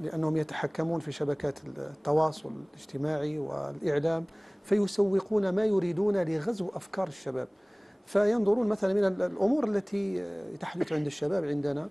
لأنهم يتحكمون في شبكات التواصل الاجتماعي والإعلام فيسوقون ما يريدون لغزو أفكار الشباب. فينظرون مثلا من الأمور التي تحدث عند الشباب عندنا.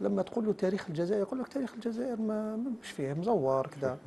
لما تقول له تاريخ الجزائر يقول لك تاريخ الجزائر ما مش فيه مزور كذا.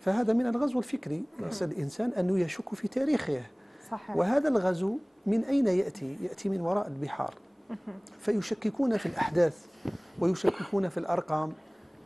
فهذا من الغزو الفكري. يقصد الإنسان أنه يشك في تاريخه. صحيح. وهذا الغزو من أين يأتي؟ يأتي من وراء البحار. فيشككون في الأحداث ويشككون في الأرقام.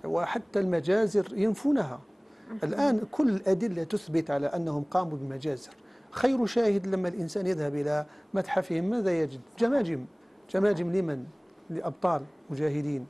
وحتى المجازر ينفونها. الآن كل الأدلة تثبت على أنهم قاموا بمجازر. خير شاهد لما الإنسان يذهب إلى متحفهم ماذا يجد؟ جماجم. جماجم لمن؟ لأبطال مجاهدين.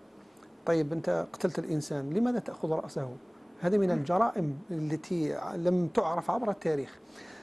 طيب أنت قتلت الإنسان لماذا تأخذ رأسه؟ هذه من الجرائم التي لم تعرف عبر التاريخ.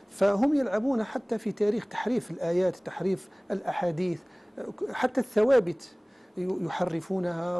فهم يلعبون حتى في تاريخ تحريف الآيات تحريف الأحاديث حتى الثوابت يحرفونها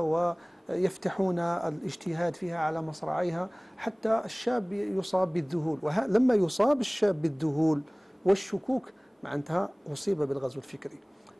ويفتحون الاجتهاد فيها على مصراعيها حتى الشاب يصاب بالذهول. ولما يصاب الشاب بالذهول والشكوك معناتها أصيب بالغزو الفكري.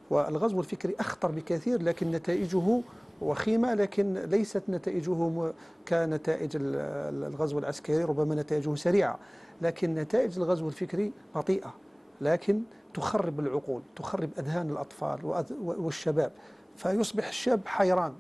والغزو الفكري أخطر بكثير لكن نتائجه وخيمة لكن ليست نتائجه كنتائج الغزو العسكري ربما نتائجه سريعة. لكن نتائج الغزو الفكري بطيئة لكن تخرب العقول تخرب أذهان الأطفال والشباب. فيصبح الشاب حيران.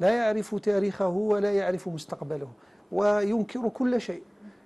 لا يعرف تاريخه ولا يعرف مستقبله وينكر كل شيء.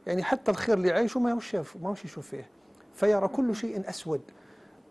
يعني حتى الخير اللي عايشه ما هوش شاف ما هوش يشوف فيه فيرى كل شيء أسود.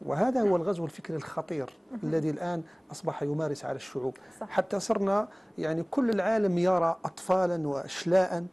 وهذا هو الغزو الفكري الخطير الذي الآن أصبح يمارس على الشعوب. صح. حتى صرنا يعني كل العالم يرى أطفالا وأشلاء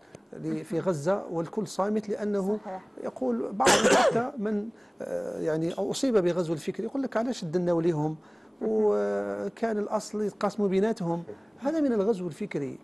في غزة والكل صامت لأنه صحيح. يقول بعض حتى من آه، يعني أصيب بغزو الفكري يقول لك علاش دنا لهم وكان الأصل يتقاسموا بيناتهم. هذا من الغزو الفكري.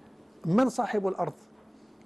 من صاحب الأرض؟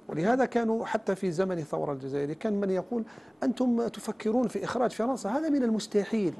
ولهذا كانوا حتى في زمن الثورة الجزائرية كان من يقول أنتم تفكرون في إخراج فرنسا. هذا من المستحيل.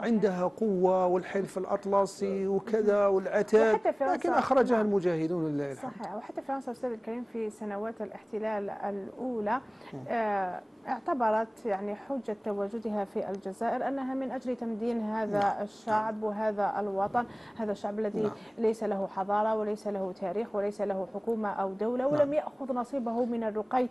عندها قوة والحلف الأطلسي وكذا والعتاد لكن أخرجها نعم. المجاهدون لله الحمد. صحيح. وحتى فرنسا أستاذ الكريم في سنوات الاحتلال الأولى آه اعتبرت يعني حجة تواجدها في الجزائر أنها من أجل تمدين هذا نعم. الشعب وهذا الوطن هذا الشعب الذي نعم. ليس له حضارة وليس له تاريخ وليس له حكومة أو دولة ولم نعم. يأخذ نصيبه من الرقي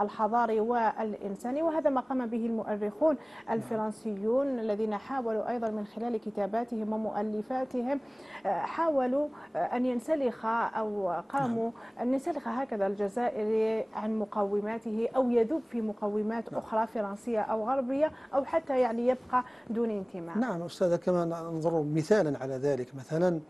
الحضاري والإنساني وهذا ما قام به المؤرخون الفرنسيون الذين حاولوا أيضا من خلال كتاباتهم ومؤلفاتهم حاولوا أن ينسلخ أو قاموا أن ينسلخ هكذا الجزائري عن مقوماته أو يذوب في مقومات أخرى فرنسية أو غربية أو حتى يعني يبقى دون انتماء. نعم أستاذة كما ننظر مثالا على ذلك مثلا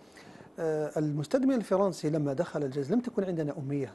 آه، المستدمر الفرنسي لما دخل الجزائر لم تكن عندنا أمية.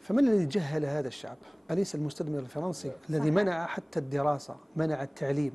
فمن الذي جهل هذا الشعب؟ أليس المستدمر الفرنسي الذي منع حتى الدراسة منع التعليم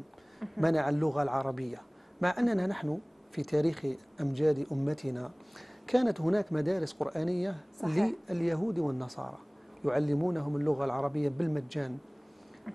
منع اللغة العربية؟ مع أننا نحن في تاريخ أمجاد أمتنا كانت هناك مدارس قرآنية صحيح. لليهود والنصارى. يعلمونهم اللغة العربية بالمجان.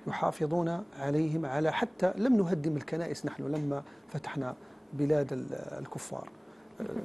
يحافظون عليهم على حتى لم نهدم الكنائس نحن لما فتحنا بلاد الكفار.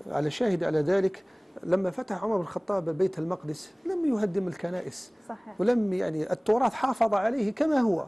على شاهد على ذلك لما فتح عمر بن الخطاب بيت المقدس لم يهدم الكنائس. صحيح. ولم يعني التراث حافظ عليه كما هو.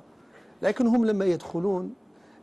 لكن هم لما يدخلون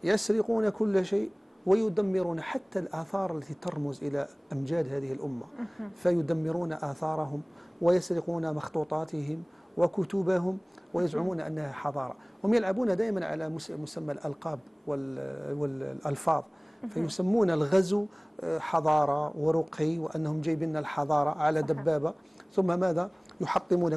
يسرقون كل شيء ويدمرون حتى الآثار التي ترمز إلى أمجاد هذه الأمة. فيدمرون آثارهم ويسرقون مخطوطاتهم وكتبهم ويزعمون أنها حضارة. هم يلعبون دائما على مسمى الألقاب والألفاظ. فيسمون الغزو آه، حضارة ورقي وأنهم جايبين الحضارة على دبابة. ثم ماذا؟ يحطمون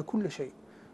كل شيء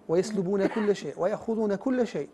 ويسلبون كل شيء ويأخذون كل شيء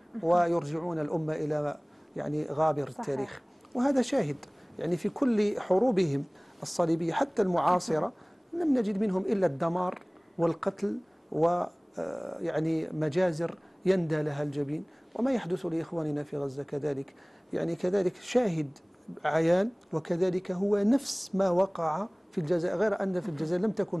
ويرجعون الأمة إلى يعني غابر التاريخ. وهذا شاهد. يعني في كل حروبهم الصليبية حتى المعاصرة لم نجد منهم إلا الدمار والقتل و آه، يعني مجازر يندى لها الجبين. وما يحدث لإخواننا في غزة كذلك. يعني كذلك شاهد عيان وكذلك هو نفس ما وقع في الجزائر. غير أن في الجزائر لم تكن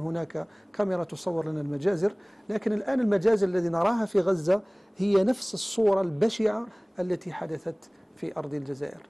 هناك كاميرا تصور لنا المجازر لكن الآن المجازر الذي نراها في غزة هي نفس الصورة البشعة التي حدثت في أرض الجزائر.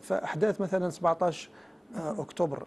فأحداث مثلا 17 أكتوبر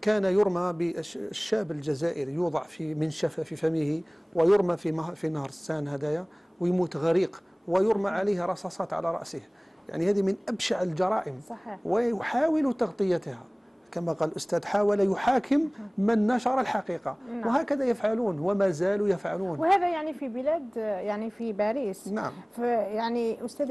كان يرمى بالشاب الجزائري يوضع في منشفة في فمه ويرمى في في نهر السان هدايا ويموت غريق ويرمى عليه رصاصات على رأسه. يعني هذه من أبشع الجرائم. صحيح. ويحاول تغطيتها. كما قال الأستاذ حاول يحاكم من نشر الحقيقة. نعم. وهكذا يفعلون وما زالوا يفعلون. وهذا يعني في بلاد يعني في باريس. نعم. يعني أستاذ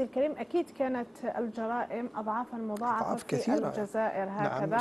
الكريم أكيد كانت الجرائم أضعافا مضاعفة في كثيرة. الجزائر نعم، هكذا نعم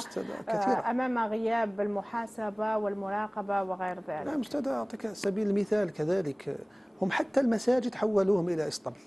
كثيرة. أمام غياب المحاسبة والمراقبة وغير ذلك. نعم أستاذ أعطيك سبيل المثال. كذلك هم حتى المساجد حولوهم إلى إسطبل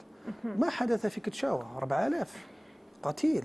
ما حدث في كتشاوة 4000 قتيل.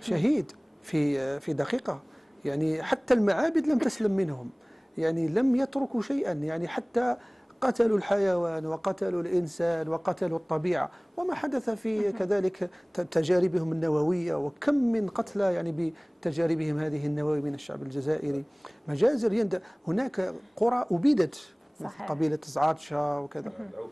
شهيد في في دقيقة. يعني حتى المعابد لم تسلم منهم يعني لم يتركوا شيئا يعني حتى قتلوا الحيوان وقتلوا الإنسان وقتلوا الطبيعة وما حدث في كذلك تجاربهم النووية وكم من قتلى يعني بتجاربهم هذه النووية من الشعب الجزائري. مجازر يند هناك قرى أبيدت صحيح. قبيلة زعاتشا وكذا.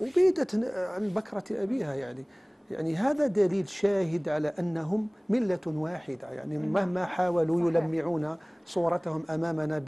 أبيدت عن بكرة أبيها يعني. يعني هذا دليل شاهد على أنهم ملة واحدة. يعني نعم. مهما حاولوا يلمعون صورتهم أمامنا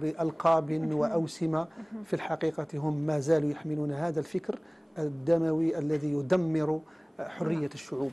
بألقاب وأوسمة في الحقيقة هم ما زالوا يحملون هذا الفكر الدموي الذي يدمر حرية الشعوب.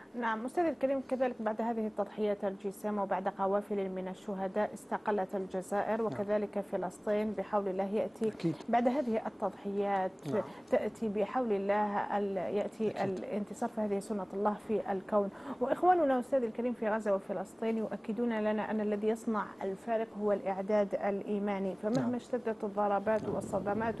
نعم أستاذ الكريم كذلك بعد هذه التضحيات الجسام وبعد قوافل من الشهداء استقلت الجزائر نعم. وكذلك نعم. فلسطين بحول الله يأتي أكيد. بعد هذه التضحيات نعم. تأتي بحول الله يأتي أكيد. الانتصار فهذه سنة الله في الكون وإخواننا أستاذ الكريم في غزة وفلسطين يؤكدون لنا أن الذي يصنع الفارق هو الإعداد الإيماني فمهما نعم. اشتدت الضربات نعم. والصدمات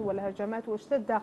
والهجمات واشتد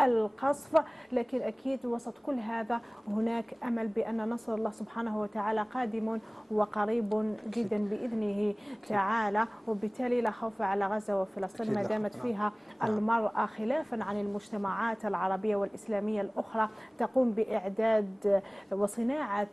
القصف لكن أكيد وسط كل هذا هناك أمل بأن نصر الله سبحانه وتعالى قادم وقريب جدا بإذنه تعالى وبالتالي لا خوف على غزة وفلسطين ما دامت فيها نعم. المرأة خلافا عن المجتمعات العربية والإسلامية الأخرى تقوم بإعداد وصناعة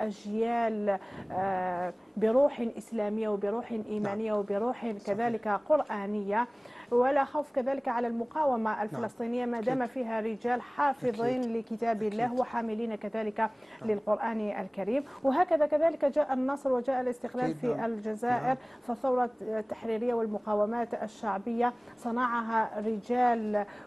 أجيال آه، بروح إسلامية وبروح إيمانية نعم. وبروح كذلك قرآنية. ولا خوف كذلك على المقاومة نعم. الفلسطينية ما دام فيها رجال حافظين لكتاب الله وحاملين كذلك نعم. للقرآن الكريم. وهكذا كذلك جاء النصر وجاء الاستقلال في نعم. الجزائر فالثورة التحريرية والمقاومات الشعبية صنعها رجال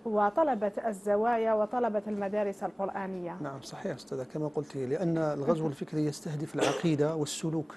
وطلبة الزوايا وطلبة المدارس القرآنية. نعم صحيح أستاذة كما قلت لأن الغزو الفكري يستهدف العقيدة والسلوك.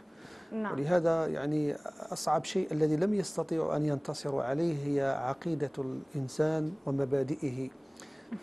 نعم. ولهذا يعني أصعب شيء الذي لم يستطيعوا أن ينتصروا عليه هي عقيدة الإنسان ومبادئه.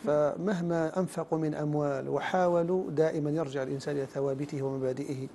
فمهما أنفقوا من أموال وحاولوا دائما يرجع الإنسان إلى ثوابته ومبادئه.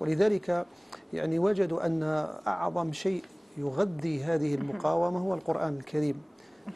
ولذلك يعني وجدوا أن أعظم شيء يغذي هذه المقاومة هو القرآن الكريم.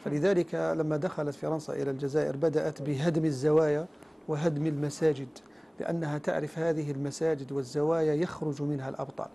فلذلك لما دخلت فرنسا إلى الجزائر بدأت بهدم الزوايا وهدم المساجد. لأنها تعرف هذه المساجد والزوايا يخرج منها الأبطال.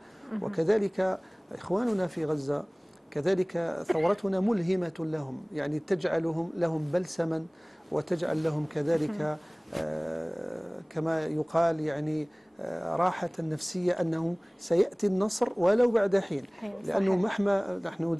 وكذلك إخواننا في غزة كذلك ثورتنا ملهمة لهم. يعني تجعلهم لهم بلسما وتجعل لهم كذلك آه كما يقال يعني آه راحة نفسية أنه سيأتي النصر ولو بعد حين. لأنه مهما نحن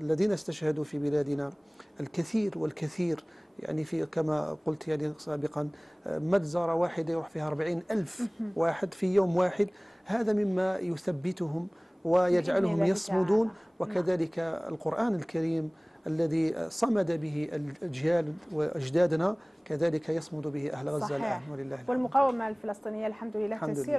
الذين استشهدوا في بلادنا الكثير والكثير يعني في كما قلت يعني سابقا مجزرة واحدة يروح فيها أربعين ألف واحد في يوم واحد. هذا مما يثبتهم ويجعلهم يصمدون. نعم. وكذلك القرآن الكريم الذي صمد به الأجيال وأجدادنا كذلك يصمد به أهل غزة صحيح. الآن ولله والمقاومة الفلسطينية الحمد لله الحمد تسير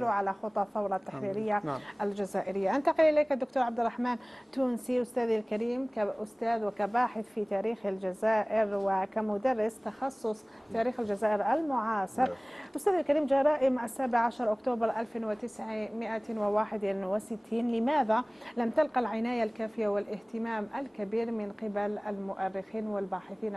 لله. على خطى الثورة التحريرية نعم. الجزائرية أنتقل إليك الدكتور عبد الرحمن تونسي أستاذي الكريم كأستاذ وكباحث في تاريخ الجزائر وكمدرس تخصص تاريخ الجزائر المعاصر نعم. أستاذي الكريم جرائم السابع عشر أكتوبر 1961 لماذا لم تلقى العناية الكافية والاهتمام الكبير من قبل المؤرخين والباحثين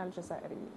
الجزائريين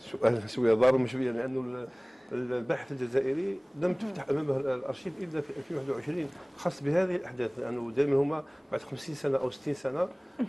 سؤال شوية ضارم شوية لأنه الباحث الجزائري لم تفتح أمامه الأرشيف إلا في 2021 خاص بهذه الأحداث لأنه دائما هما بعد 50 سنة أو 60 سنة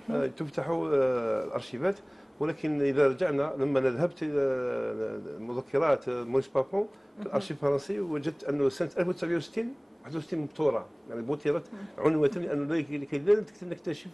آه، تفتح آه، الأرشيفات. ولكن إذا رجعنا لما ذهبت إلى مذكرات موريس بابون في الأرشيف الفرنسي وجدت أنه سنة 1960 61 مبتورة يعني بترت عنوه لأنه لكي لا نكتشف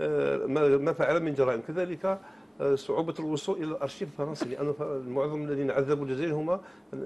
آه، ما فعل من جرائم. كذلك صعوبة الوصول إلى الأرشيف الفرنسي لأن معظم الذين عذبوا الجزائر هما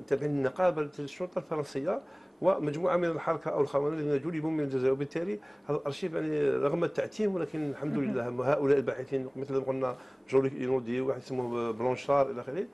تابعين نقابة الشرطة الفرنسية ومجموعة من الحركى أو الخونة الذين جلبوا من الجزائر. وبالتالي هذا الأرشيف يعني رغم التعتيم ولكن الحمد لله هؤلاء الباحثين مثل ما قلنا جون لوك إينودي واحد اسمه بلانشار إلى آخره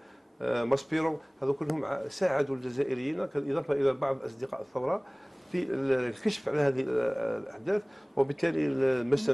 آه، ماسبيرو هذو كلهم ساعدوا الجزائريين بالإضافة إلى بعض أصدقاء الثورة. في الكشف على هذه الأحداث وبالتالي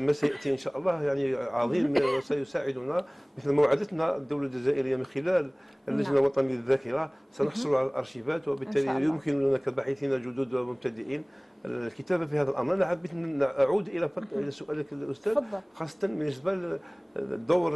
ما سياتي إن شاء الله يعني عظيم وسيساعدنا مثل ما وعدتنا الدولة الجزائرية من خلال اللجنة نعم. الوطنية للذاكرة. سنحصل على الأرشيفات وبالتالي يمكن لنا كباحثين جدد ومبتدئين الكتابة في هذا الأمر. أنا حبيت اعود إلى إلى سؤالك الأستاذ. خاصة بالنسبة للدور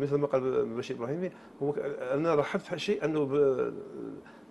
مثل ما قال بشير إبراهيمي هو أنا لاحظت شيء أنه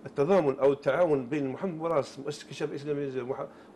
التضامن أو التعاون بين محمد بوراس مؤسس الكشافه الاسلاميه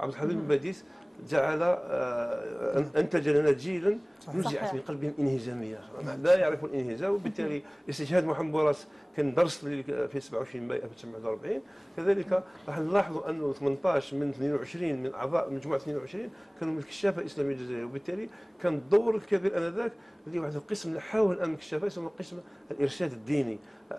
عبد الحميد بن باديس جعل آه، أنتج لنا جيلا نزعت. من قلبهم انهزاميه لا يعرفون الانهزام وبالتالي استشهاد محمد بوراس كان درس في 27 مايو 1941 كذلك راح نلاحظوا أنه 18 من 22 من أعضاء مجموعة 22 كانوا من الكشافة الإسلامية الجزائرية. وبالتالي كان الدور الكبير آنذاك اللي واحد القسم نحاول الان الكشافة يسمى قسم الإرشاد الديني.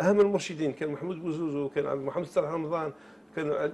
أهم المرشدين كان محمود بوزوزو كان محمد صالح رمضان كان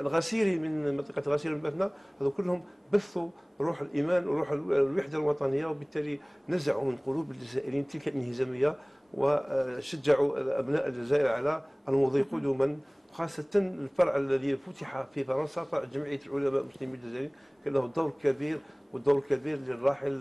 الغسيري من منطقة الغسيري من بثنا هذو كلهم بثوا روح الإيمان وروح الوحدة الوطنية وبالتالي نزعوا من قلوب الجزائريين تلك الانهزامية. وشجعوا أبناء الجزائر على المضي قدما خاصة الفرع الذي فتح في فرنسا فرع جمعية العلماء المسلمين الجزائريين. كان له دور كبير والدور الكبير للراحل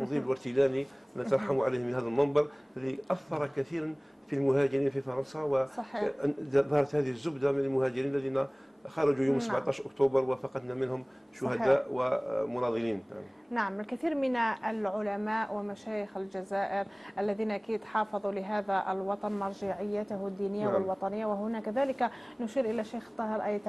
فضيل الورتيلاني نترحم عليه من هذا المنبر الذي أثر كثيرا في المهاجرين في فرنسا. وظهرت هذه الزبدة من المهاجرين الذين خرجوا يوم نعم. 17 أكتوبر وفقدنا منهم شهداء ومناضلين. نعم الكثير من العلماء ومشايخ الجزائر الذين أكيد حافظوا لهذا الوطن مرجعيته الدينية نعم. والوطنية وهنا كذلك نشير إلى الشيخ طاهر أيت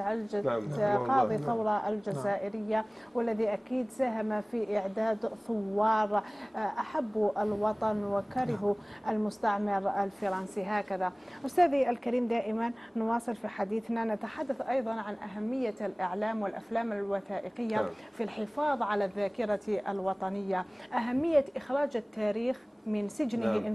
علجة نعم. قاضي نعم. الجزائرية والذي أكيد ساهم في إعداد ثوار أحبوا الوطن وكرهوا المستعمر الفرنسي هكذا أستاذي الكريم دائما نواصل في حديثنا نتحدث أيضا عن أهمية الإعلام والأفلام الوثائقية نعم. في الحفاظ على الذاكرة الوطنية. أهمية إخراج التاريخ من سجنه نعم. إن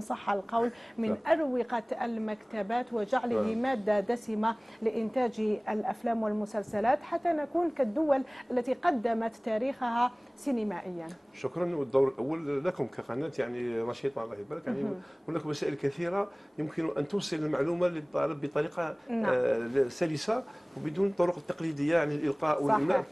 صح القول من نعم. أروقة المكتبات وجعله نعم. مادة دسمة لإنتاج الأفلام والمسلسلات حتى نكون كالدول التي قدمت تاريخها سينمائيا شكرا والدور الأول لكم كقناة يعني نشيطه الله يبارك يعني هناك وسائل كثيرة يمكن أن توصل المعلومة للطالب بطريقة نعم. آه سلسة وبدون الطرق التقليديه يعني. والإملاء.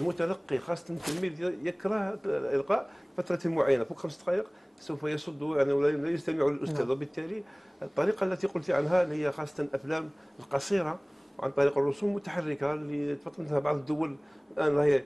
المتلقي خاصة التلميذ يكره الالقاء فترة معينة فوق خمس دقائق سوف يصد يعني ولا لا يستمع للاستاذ نعم. وبالتالي الطريقة التي قلت عنها اللي هي خاصة الأفلام القصيرة عن طريق الرسوم المتحركة اللي تفضلتها بعض الدول الآن راهي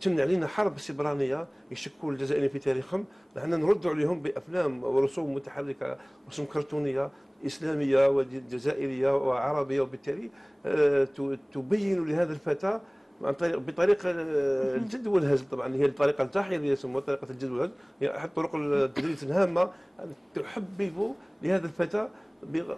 تمنع علينا حرب استبرانية يشكوا الجزائريين في تاريخهم. نحن نرد عليهم بأفلام ورسوم متحركة رسوم كرتونية إسلامية وجزائرية وعربية. وبالتالي آه، تبين لهذا الفتى بطريقه آه، الجد والهزل طبعا. هي الطريقة الجاحظه اللي يسموها طريقة الجد والهزل. هي أحد طرق التدريس الهامة أن تحبب لهذا الفتى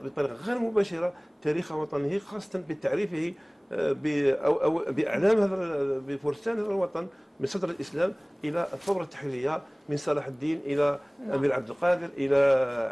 بطريقة غير مباشرة تاريخ وطنه خاصة بتعريفه آه، أو بإعلام هذا بفرسان هذا الوطن من صدر الإسلام إلى الثورة التحريرية من صلاح الدين إلى أمير عبد القادر إلى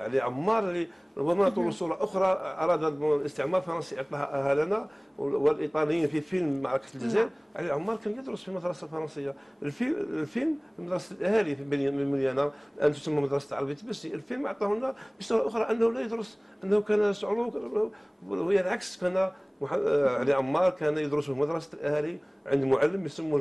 علي عمار ربما طول صورة أخرى أراد الاستعمار الفرنسي أعطاها لنا والإيطاليين في فيلم معركه الجزائر علي عمار كان يدرس في المدرسة الفرنسية. الفيلم الفيلم في مدرسة الاهالي في مليانه الان تسمى مدرسة العربية تبسي الفيلم اعطاه لنا بصورة أخرى أنه لا يدرس أنه كان شعوره وهي العكس كان علي عمار كان يدرس في مدرسة الاهالي عند معلم يسموه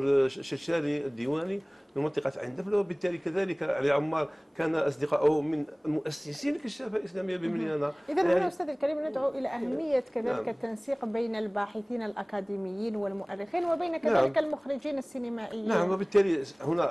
الششالي الديواني. من منطقه عين دفله وبالتالي كذلك علي عمار كان اصدقائه من مؤسسين الكشافه الإسلامية بمليانة. إذا هنا يعني أستاذ الكريم ندعو إلى أهمية كذلك نعم. التنسيق بين الباحثين الأكاديميين والمؤرخين وبين كذلك المخرجين السينمائيين. نعم وبالتالي هنا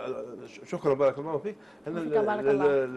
شكرا بارك الله فيك. ال-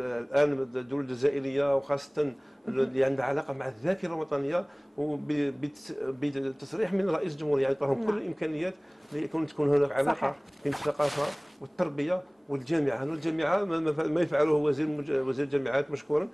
الآن الدول الجزائرية وخاصة اللي عندها علاقة مع الذاكرة الوطنية وبتصريح من رئيس الجمهورية يعني لهم كل نعم. الإمكانيات ليكون تكون هناك علاقة. بين الثقافة والتربية والجامعة هنا الجامعة ما- يفعله وزير وزير الجامعات مشكورا.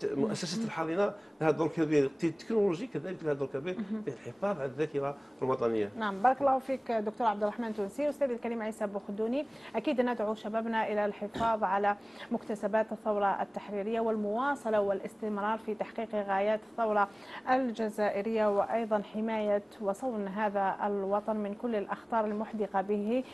ت- مؤسسة الحاضنة لها دور كبير. التكنولوجي كذلك لها دور كبير في الحفاظ على الذاكرة الوطنية. نعم بارك الله فيك دكتور عبد الرحمن تونسي أستاذ الكريم عيسى بوخدوني. أكيد ندعو شبابنا إلى الحفاظ على مكتسبات الثورة التحريرية والمواصلة والاستمرار في تحقيق غايات الثورة الجزائرية وأيضا حماية وصون هذا الوطن من كل الأخطار المحدقة به.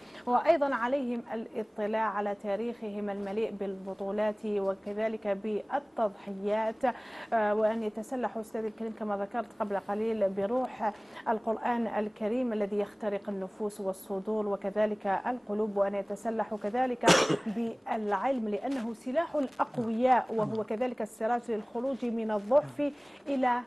وأيضا عليهم الاطلاع على تاريخهم المليء بالبطولات وكذلك بالتضحيات آه، وأن يتسلحوا أستاذ الكريم كما ذكرت قبل قليل بروح القرآن الكريم الذي يخترق النفوس والصدور وكذلك القلوب وأن يتسلحوا كذلك بالعلم لأنه سلاح الأقوياء وهو كذلك السراج للخروج من الضعف إلى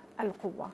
القوة.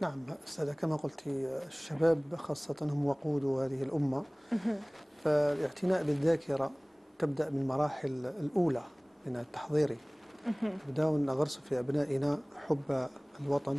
نعم أستاذة كما قلت الشباب خاصة هم وقود هذه الأمة فالاعتناء بالذاكرة تبدأ من المراحل الأولى من التحضيري نبدأ نغرس في أبنائنا حب الوطن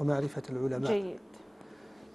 ومعرفة العلماء. جيد.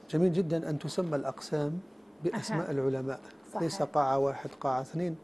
جميل جدا أن تسمى الأقسام بأسماء أها. العلماء. صحيح. ليس قاعة واحد قاعة اثنين.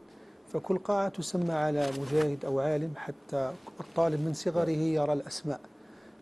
فكل قاعة تسمى على مجاهد أو عالم حتى الطالب من صغره يرى الأسماء.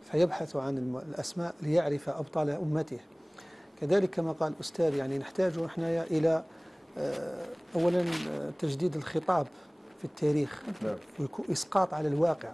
فيبحث عن الأسماء ليعرف أبطال أمته. كذلك كما قال الأستاذ يعني نحتاج إحنا إلى أولا آه، تجديد الخطاب في التاريخ نعم. ويكون إسقاط على الواقع.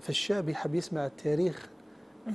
فالشاب يحب يسمع التاريخ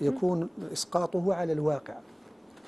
يكون إسقاطه على الواقع.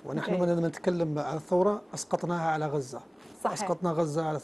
ونحن. لما نتكلم عن الثورة أسقطناها على غزة. صحيح. أسقطنا غزة على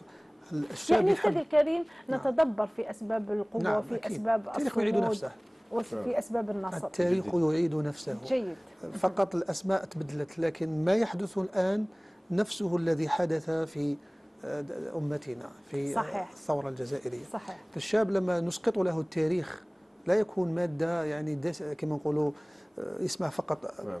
الشاب يعني أستاذ يحب الكريم نعم. نتدبر في أسباب القوة نعم وفي أكيد. أسباب التاريخ يعيد نفسه. وفي أسباب النصر. التاريخ يعيد نفسه. جيد. فقط الأسماء تبدلت لكن ما يحدث الآن نفسه الذي حدث في آه، أمتنا في آه، صحيح. الثورة الجزائرية. صحيح. فالشاب لما نسقط له التاريخ لا يكون مادة يعني كما نقولوا آه، يسمع فقط نعم.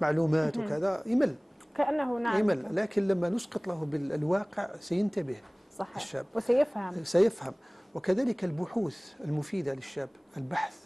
معلومات وكذا يمل. كأنه نعم. يمل. لكن لما نسقط له بالواقع سينتبه صحيح. الشاب. وسيفهم. سيفهم. وكذلك البحوث المفيدة للشاب البحث.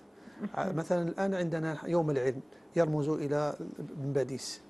مثلا الآن عندنا يوم العلم يرمز إلى بن باديس.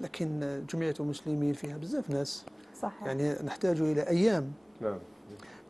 لكن جمعية المسلمين فيها بزاف ناس. صحيح. يعني نحتاج إلى أيام. نعم.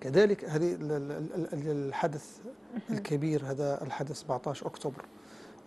كذلك هذه ال- ال- ال- الحدث الكبير هذا الحدث 17 أكتوبر.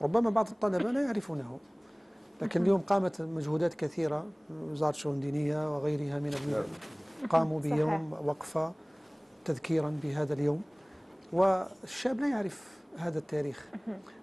ربما بعض الطلبة لا يعرفونه. لكن اليوم قامت مجهودات كثيرة وزارة الشؤون الدينية وغيرها من ال- نعم. قاموا. بيوم وقفة تذكيرا بهذا اليوم. والشاب لا يعرف هذا التاريخ.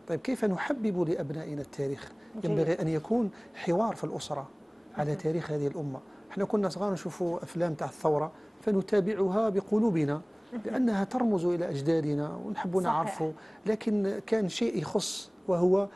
طيب كيف نحبب لأبنائنا التاريخ. ينبغي أن يكون حوار في الأسرة على تاريخ هذه الأمة. إحنا كنا صغار نشوفوا أفلام تاع الثورة فنتابعها بقلوبنا لأنها ترمز إلى أجدادنا ونحب. نعرفه لكن كان شيء يخص وهو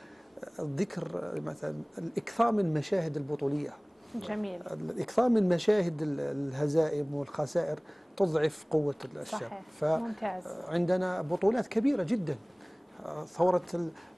الذكر مثلا الإكثار من مشاهد البطولية. جميل. الإكثار من مشاهد ال- الهزائم والخسائر تضعف قوة الشاب صحيح. ممتاز. فعندنا بطولات كبيرة جدا.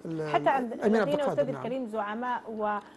ال- حتى عند الأمير عبد الذين القادر أستاذ نعم. الكريم زعماء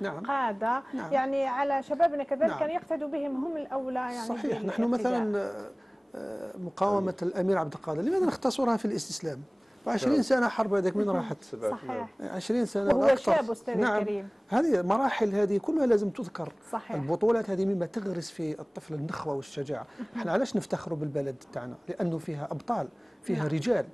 نعم. وقادة نعم. يعني على شبابنا كذلك نعم. كان يقتدوا بهم هم الأولى يعني صحيح نحن. مثلا آه، آه، مقاومة الأمير عبد القادر لماذا نختصرها في الاستسلام؟ 20 نعم. سنة حرب هذيك من راحت؟ صحيح 20 سنة وهو وأكثر. شاب أستاذ نعم الكريم هذه مراحل هذه كلها لازم تذكر صحيح البطولات هذه مما تغرس في الطفل النخوة والشجاعة إحنا علاش نفتخروا بالبلد تاعنا لأنه فيها أبطال فيها نعم. رجال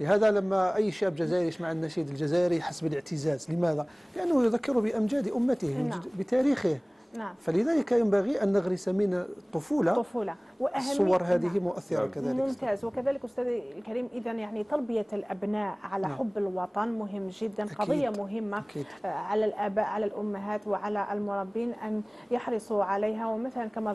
لهذا لما أي شاب جزائري يسمع النشيد الجزائري يحس بالاعتزاز لماذا؟ لأنه يذكر بأمجاد أمته نعم. بتاريخه نعم فلذلك ينبغي أن نغرس من الطفولة طفولة وأهمية الصور هذه نعم. مؤثرة نعم. كذلك ممتاز وكذلك أستاذ الكريم إذا يعني تربية الأبناء على نعم. حب الوطن مهم جدا أكيد. قضية مهمة أكيد آه، على الآباء على الأمهات وعلى المربين أن يحرصوا عليها ومثلا كما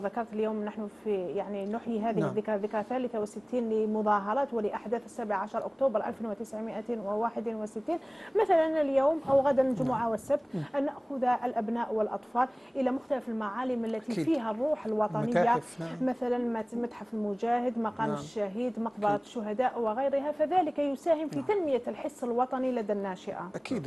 ذكرت اليوم نحن في يعني نحيي هذه نعم. الذكرى ذكرى 63 لمظاهرات ولأحداث 17 أكتوبر 1961 مثلا اليوم أو غدا الجمعة والسبت أن نأخذ الأبناء والأطفال إلى مختلف المعالم التي أكيد. فيها الروح الوطنية متاحف نعم مثلا مت- متحف المجاهد مقام نعم. الشهيد مقبرة أكيد. الشهداء وغيرها فذلك يساهم في نعم. تنمية الحس الوطني لدى الناشئة أكيد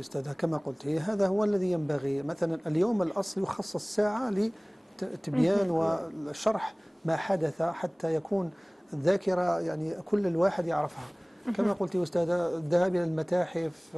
أستاذ كما قلت هذا هو الذي ينبغي مثلا اليوم الأصل يخصص ساعة لتبيان وشرح ما حدث حتى يكون الذاكرة يعني كل الواحد يعرفها كما قلت يا أستاذة الذهاب إلى المتاحف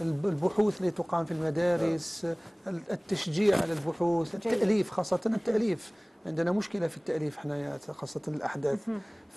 البحوث اللي تقام في المدارس التشجيع على البحوث. التأليف خاصة التأليف. عندنا مشكلة في التأليف حنايا خاصة الأحداث.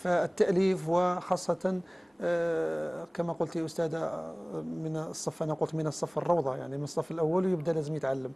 فالتأليف وخاصة آه، كما قلت يا أستاذة آه، من الصف أنا قلت من الصف الروضة يعني من الصف الأول يبدأ لازم يتعلم.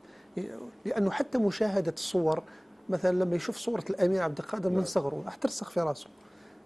لأنه حتى مشاهدة الصور مثلا لما يشوف صورة الأمير عبد القادر من نعم. صغره راح ترسخ في راسه.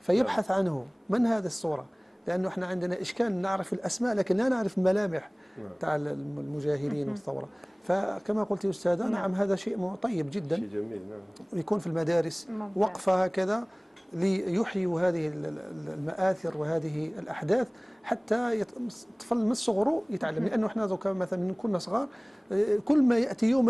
فيبحث عنه من هذه الصورة؟ لأنه إحنا عندنا إشكال نعرف الأسماء لكن لا نعرف الملامح نعم. تاع المجاهدين والثورة. فكما قلت يا أستاذة نعم. نعم. هذا شيء طيب جدا. شيء جميل نعم. يكون في المدارس. وقفة هكذا ليحيوا هذه ال- ال- المآثر وهذه الأحداث حتى يت- الطفل من صغره يتعلم. لأنه إحنا مثلا من كنا صغار آه، كل ما يأتي يوم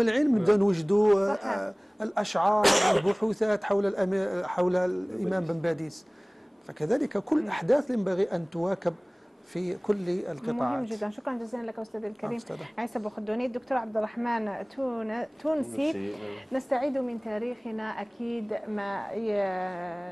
العلم نبدأ نوجدوا آه، الأشعار البحوثات حول حول الإمام بن باديس. فكذلك كل الأحداث ينبغي أن تواكب في كل القطاعات. مهم جدا. شكرا جزيلا لك أستاذ الكريم. عيسى بوخدوني الدكتور عبد الرحمن تون تونسي. نستعيد من تاريخنا أكيد ما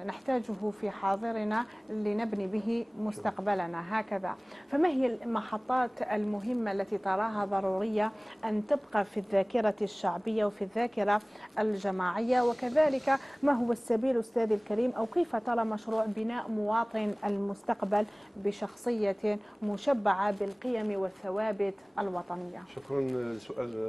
نحتاجه في حاضرنا لنبني به مستقبلنا. هكذا. فما هي المحطات المهمة التي تراها ضرورية أن تبقى في الذاكرة الشعبية وفي الذاكرة الجماعية؟ وكذلك ما هو السبيل أستاذ الكريم؟ أو كيف ترى مشروع بناء مواطن المستقبل بشخصية مشبعة بالقيم والثوابت الوطنية. شكرا سؤال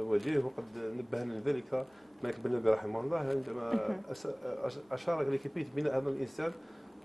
وجيه. وقد نبهنا لذلك مالك بن نبي رحمه الله. عندما أشار إلى كيفية بناء هذا الإنسان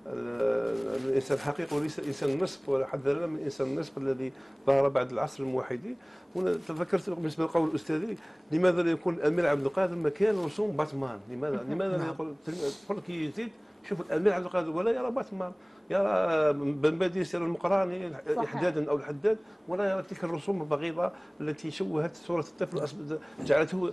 الإنسان الحقيقي وليس الإنسان النصف وحذرنا من الإنسان النصف الذي ظهر بعد العصر الموحدي. هنا تذكرت بالنسبة لقول الأستاذي لماذا لا يكون الأمير عبد القادر مكان رسوم باتمان؟ لماذا؟ لماذا لا يقول كي يزيد شوف الأمير عبد القادر ولا يرى باتمان. يرى بن باديس يرى المقراني احدادا أو الحداد. ولا يرى تلك الرسوم البغيضة التي شوهت صورة الطفل جعلته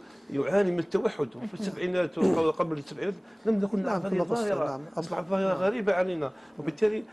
يعاني من التوحد. في السبعينات قبل السبعينات لم نكن نعرف هذه الظاهرة. نعم. أصبحت ظاهرة غريبة علينا. وبالتالي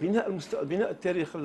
بناء المست... بناء التاريخ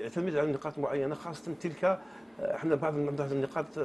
يعتمد على نقاط معينة خاصة تلك إحنا بعض النقاط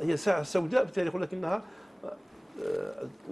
هي ساعة سوداء في التاريخ ولكنها آه،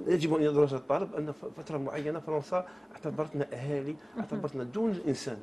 يجب أن يدرس الطالب أن فترة معينة فرنسا اعتبرتنا أهالي اعتبرتنا دون الانسان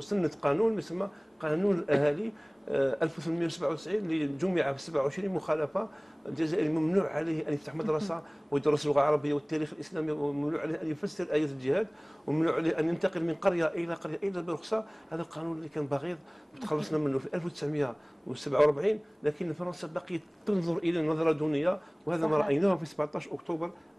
سنت قانون يسمى قانون الأهالي 1897 آه، اللي جمع في 27 مخالفة الجزائري ممنوع عليه أن يفتح مدرسة ويدرس اللغة العربية والتاريخ الإسلامي وممنوع عليه أن يفسر إيه الجهاد وممنوع عليه أن ينتقل من قرية إلى قرية الا برخصه هذا القانون اللي كان بغيض تخلصنا منه في 1947 لكن فرنسا بقيت تنظر إلى نظره دونيه وهذا ما رأيناه في 17 أكتوبر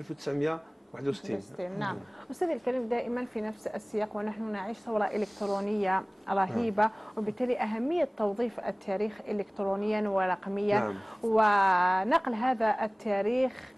1900 61 نعم. أستاذ الكريم دائما في نفس السياق ونحن نعيش ثورة إلكترونية رهيبة نعم. وبالتالي أهمية توظيف التاريخ إلكترونيا ورقميا. نعم. ونقل هذا التاريخ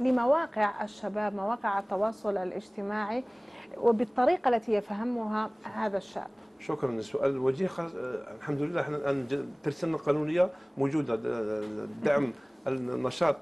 لمواقع الشباب مواقع التواصل الاجتماعي وبالطريقة التي يفهمها هذا الشاب. شكرا السؤال. الوجيه الحمد لله إحنا الآن ترسلنا القانونيه موجودة دعم النشاط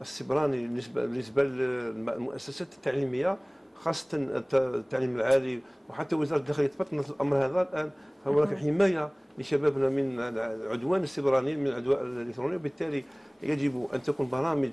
السبراني بالنسبة للمؤسسات التعليمية خاصة التعليم العالي وحتى وزارة الداخلية تبطنت الأمر هذا الآن. فهناك حماية لشبابنا من العدوان السبراني من العدوان الالكتروني وبالتالي يجب أن تكون برامج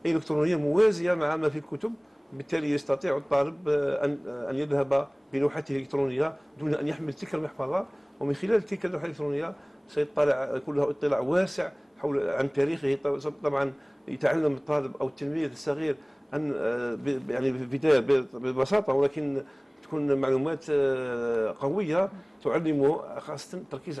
إلكترونية موازية مع ما في الكتب. بالتالي يستطيع الطالب ان أن يذهب بلوحته الإلكترونية دون أن يحمل تلك المحفظه ومن خلال تلك اللوحة الإلكترونية سيطلع له اطلاع واسع حول عن تاريخه. طبعا يتعلم الطالب أو التلميذ الصغير عن آه، يعني في البدايه ببساطة ولكن تكون معلومات آه، قوية تعلمه خاصة التركيز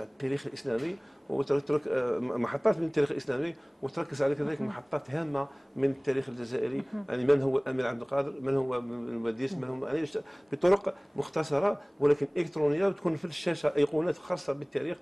على التاريخ الإسلامي. وترك آه، محطات من التاريخ الإسلامي وتركز على كذلك محطات هامة من التاريخ الجزائري. يعني من هو الامير عبد القادر من هو المديس من هم يعني بطرق مختصرة ولكن إلكترونية وتكون في الشاشة أيقونات خاصة بالتاريخ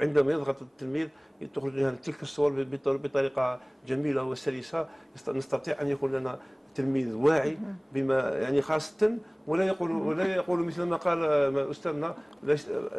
عندما يضغط التلميذ تخرج لنا تلك الصور بطريقة جميلة وسلسة نستطيع أن يكون لنا تلميذ واعي بما يعني خاصة ولا يقول ولا يقول مثل ما قال أستاذنا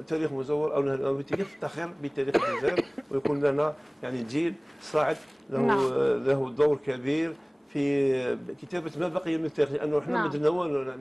تاريخ مزور أو يفتخر بتاريخ الجزائر ويكون لنا يعني جيل صاعد له نعم. له دور كبير في كتابة ما بقي من التاريخ لأنه إحنا نعم. متناول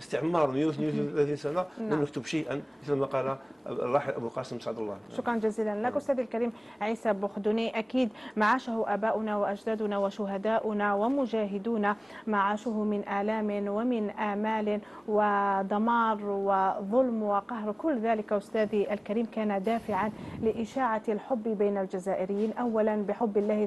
استعمار 132 سنة نعم. لم نكتب شيئا مثل ما قال الراحل أبو القاسم سعد الله. شكرا جزيلا لك نعم. أستاذ الكريم عيسى بخدوني أكيد ما عاشه آباؤنا وأجدادنا وشهداؤنا ومجاهدونا ما عاشوه من آلام ومن آمال ودمار وظلم وقهر. كل ذلك أستاذي الكريم كان دافعا لإشاعة الحب بين الجزائريين. اولا بحب الله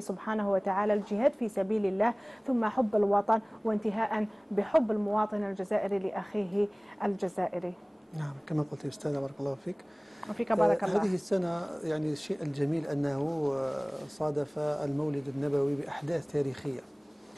سبحانه وتعالى الجهاد في سبيل الله ثم حب الوطن وانتهاء بحب المواطن الجزائري لأخيه الجزائري. نعم كما قلت أستاذة بارك الله فيك. وفيك بارك الله. هذه السنة يعني الشيء الجميل أنه صادف المولد النبوي بأحداث تاريخية.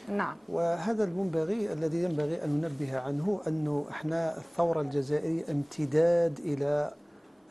نعم. وهذا المنبغي الذي ينبغي أن ننبه عنه أنه إحنا الثورة الجزائرية امتداد إلى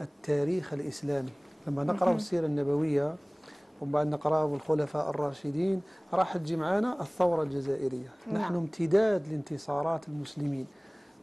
التاريخ الإسلامي. لما نقرأ السيرة النبوية ومن بعد نقرأه الخلفاء الراشدين راح تجي معنا الثورة الجزائرية. نعم. نحن امتداد لانتصارات المسلمين.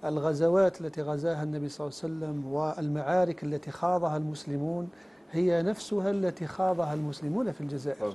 الغزوات التي غزاها النبي صلى الله عليه وسلم والمعارك التي خاضها المسلمون هي نفسها التي خاضها المسلمون في الجزائر.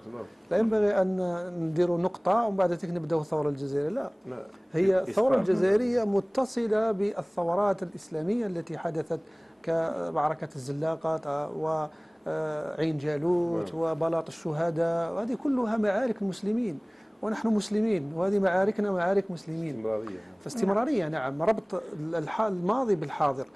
لا ينبغي أن نديروا نقطة ومن بعد ذلك نبدأ الثورة الجزائرية لا. هي الثورة الجزائرية متصلة بالثورات الإسلامية التي حدثت كمعركة الزلاقة وعين جالوت نعم. وبلاط الشهداء وهذه كلها معارك المسلمين. ونحن مسلمين وهذه معاركنا معارك مسلمين. استمرارية فاستمرارية نعم. ربط الح- الماضي بالحاضر.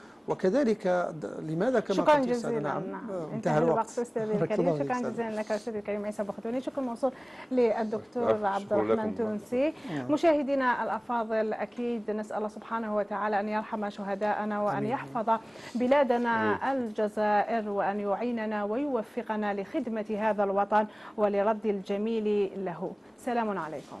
وكذلك لماذا كما شكرا؟ جزيلا. نعم. نعم. انتهى الوقت. استاذي بارك الكريم. شكرا. جزيلا لك استاذي الكريم عيسى بختوني شكرا موصول للدكتور عبد الرحمن. تونسي. نعم. مشاهدينا الأفاضل أكيد نسأل الله سبحانه وتعالى أن يرحم شهداءنا وأن آمين. يحفظ بلادنا الجزائر وأن يعيننا ويوفقنا لخدمة هذا الوطن ولرد الجميل له. سلام عليكم.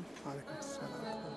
عليكم السلام.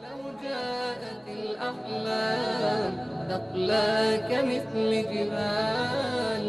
لو جاءت الأحلام تقلى كمثل جبال.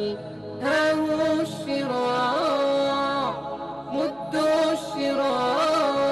ها هو الشراع مدوا الشراع.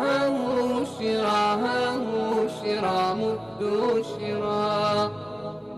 ها هو الشراع ها هو الشراع مدوا الشراع.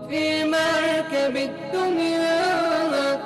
في مركب الدنيا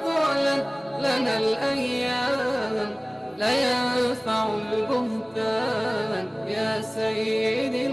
طالت لنا الأيام. لا ينفع البهتان يا سيدي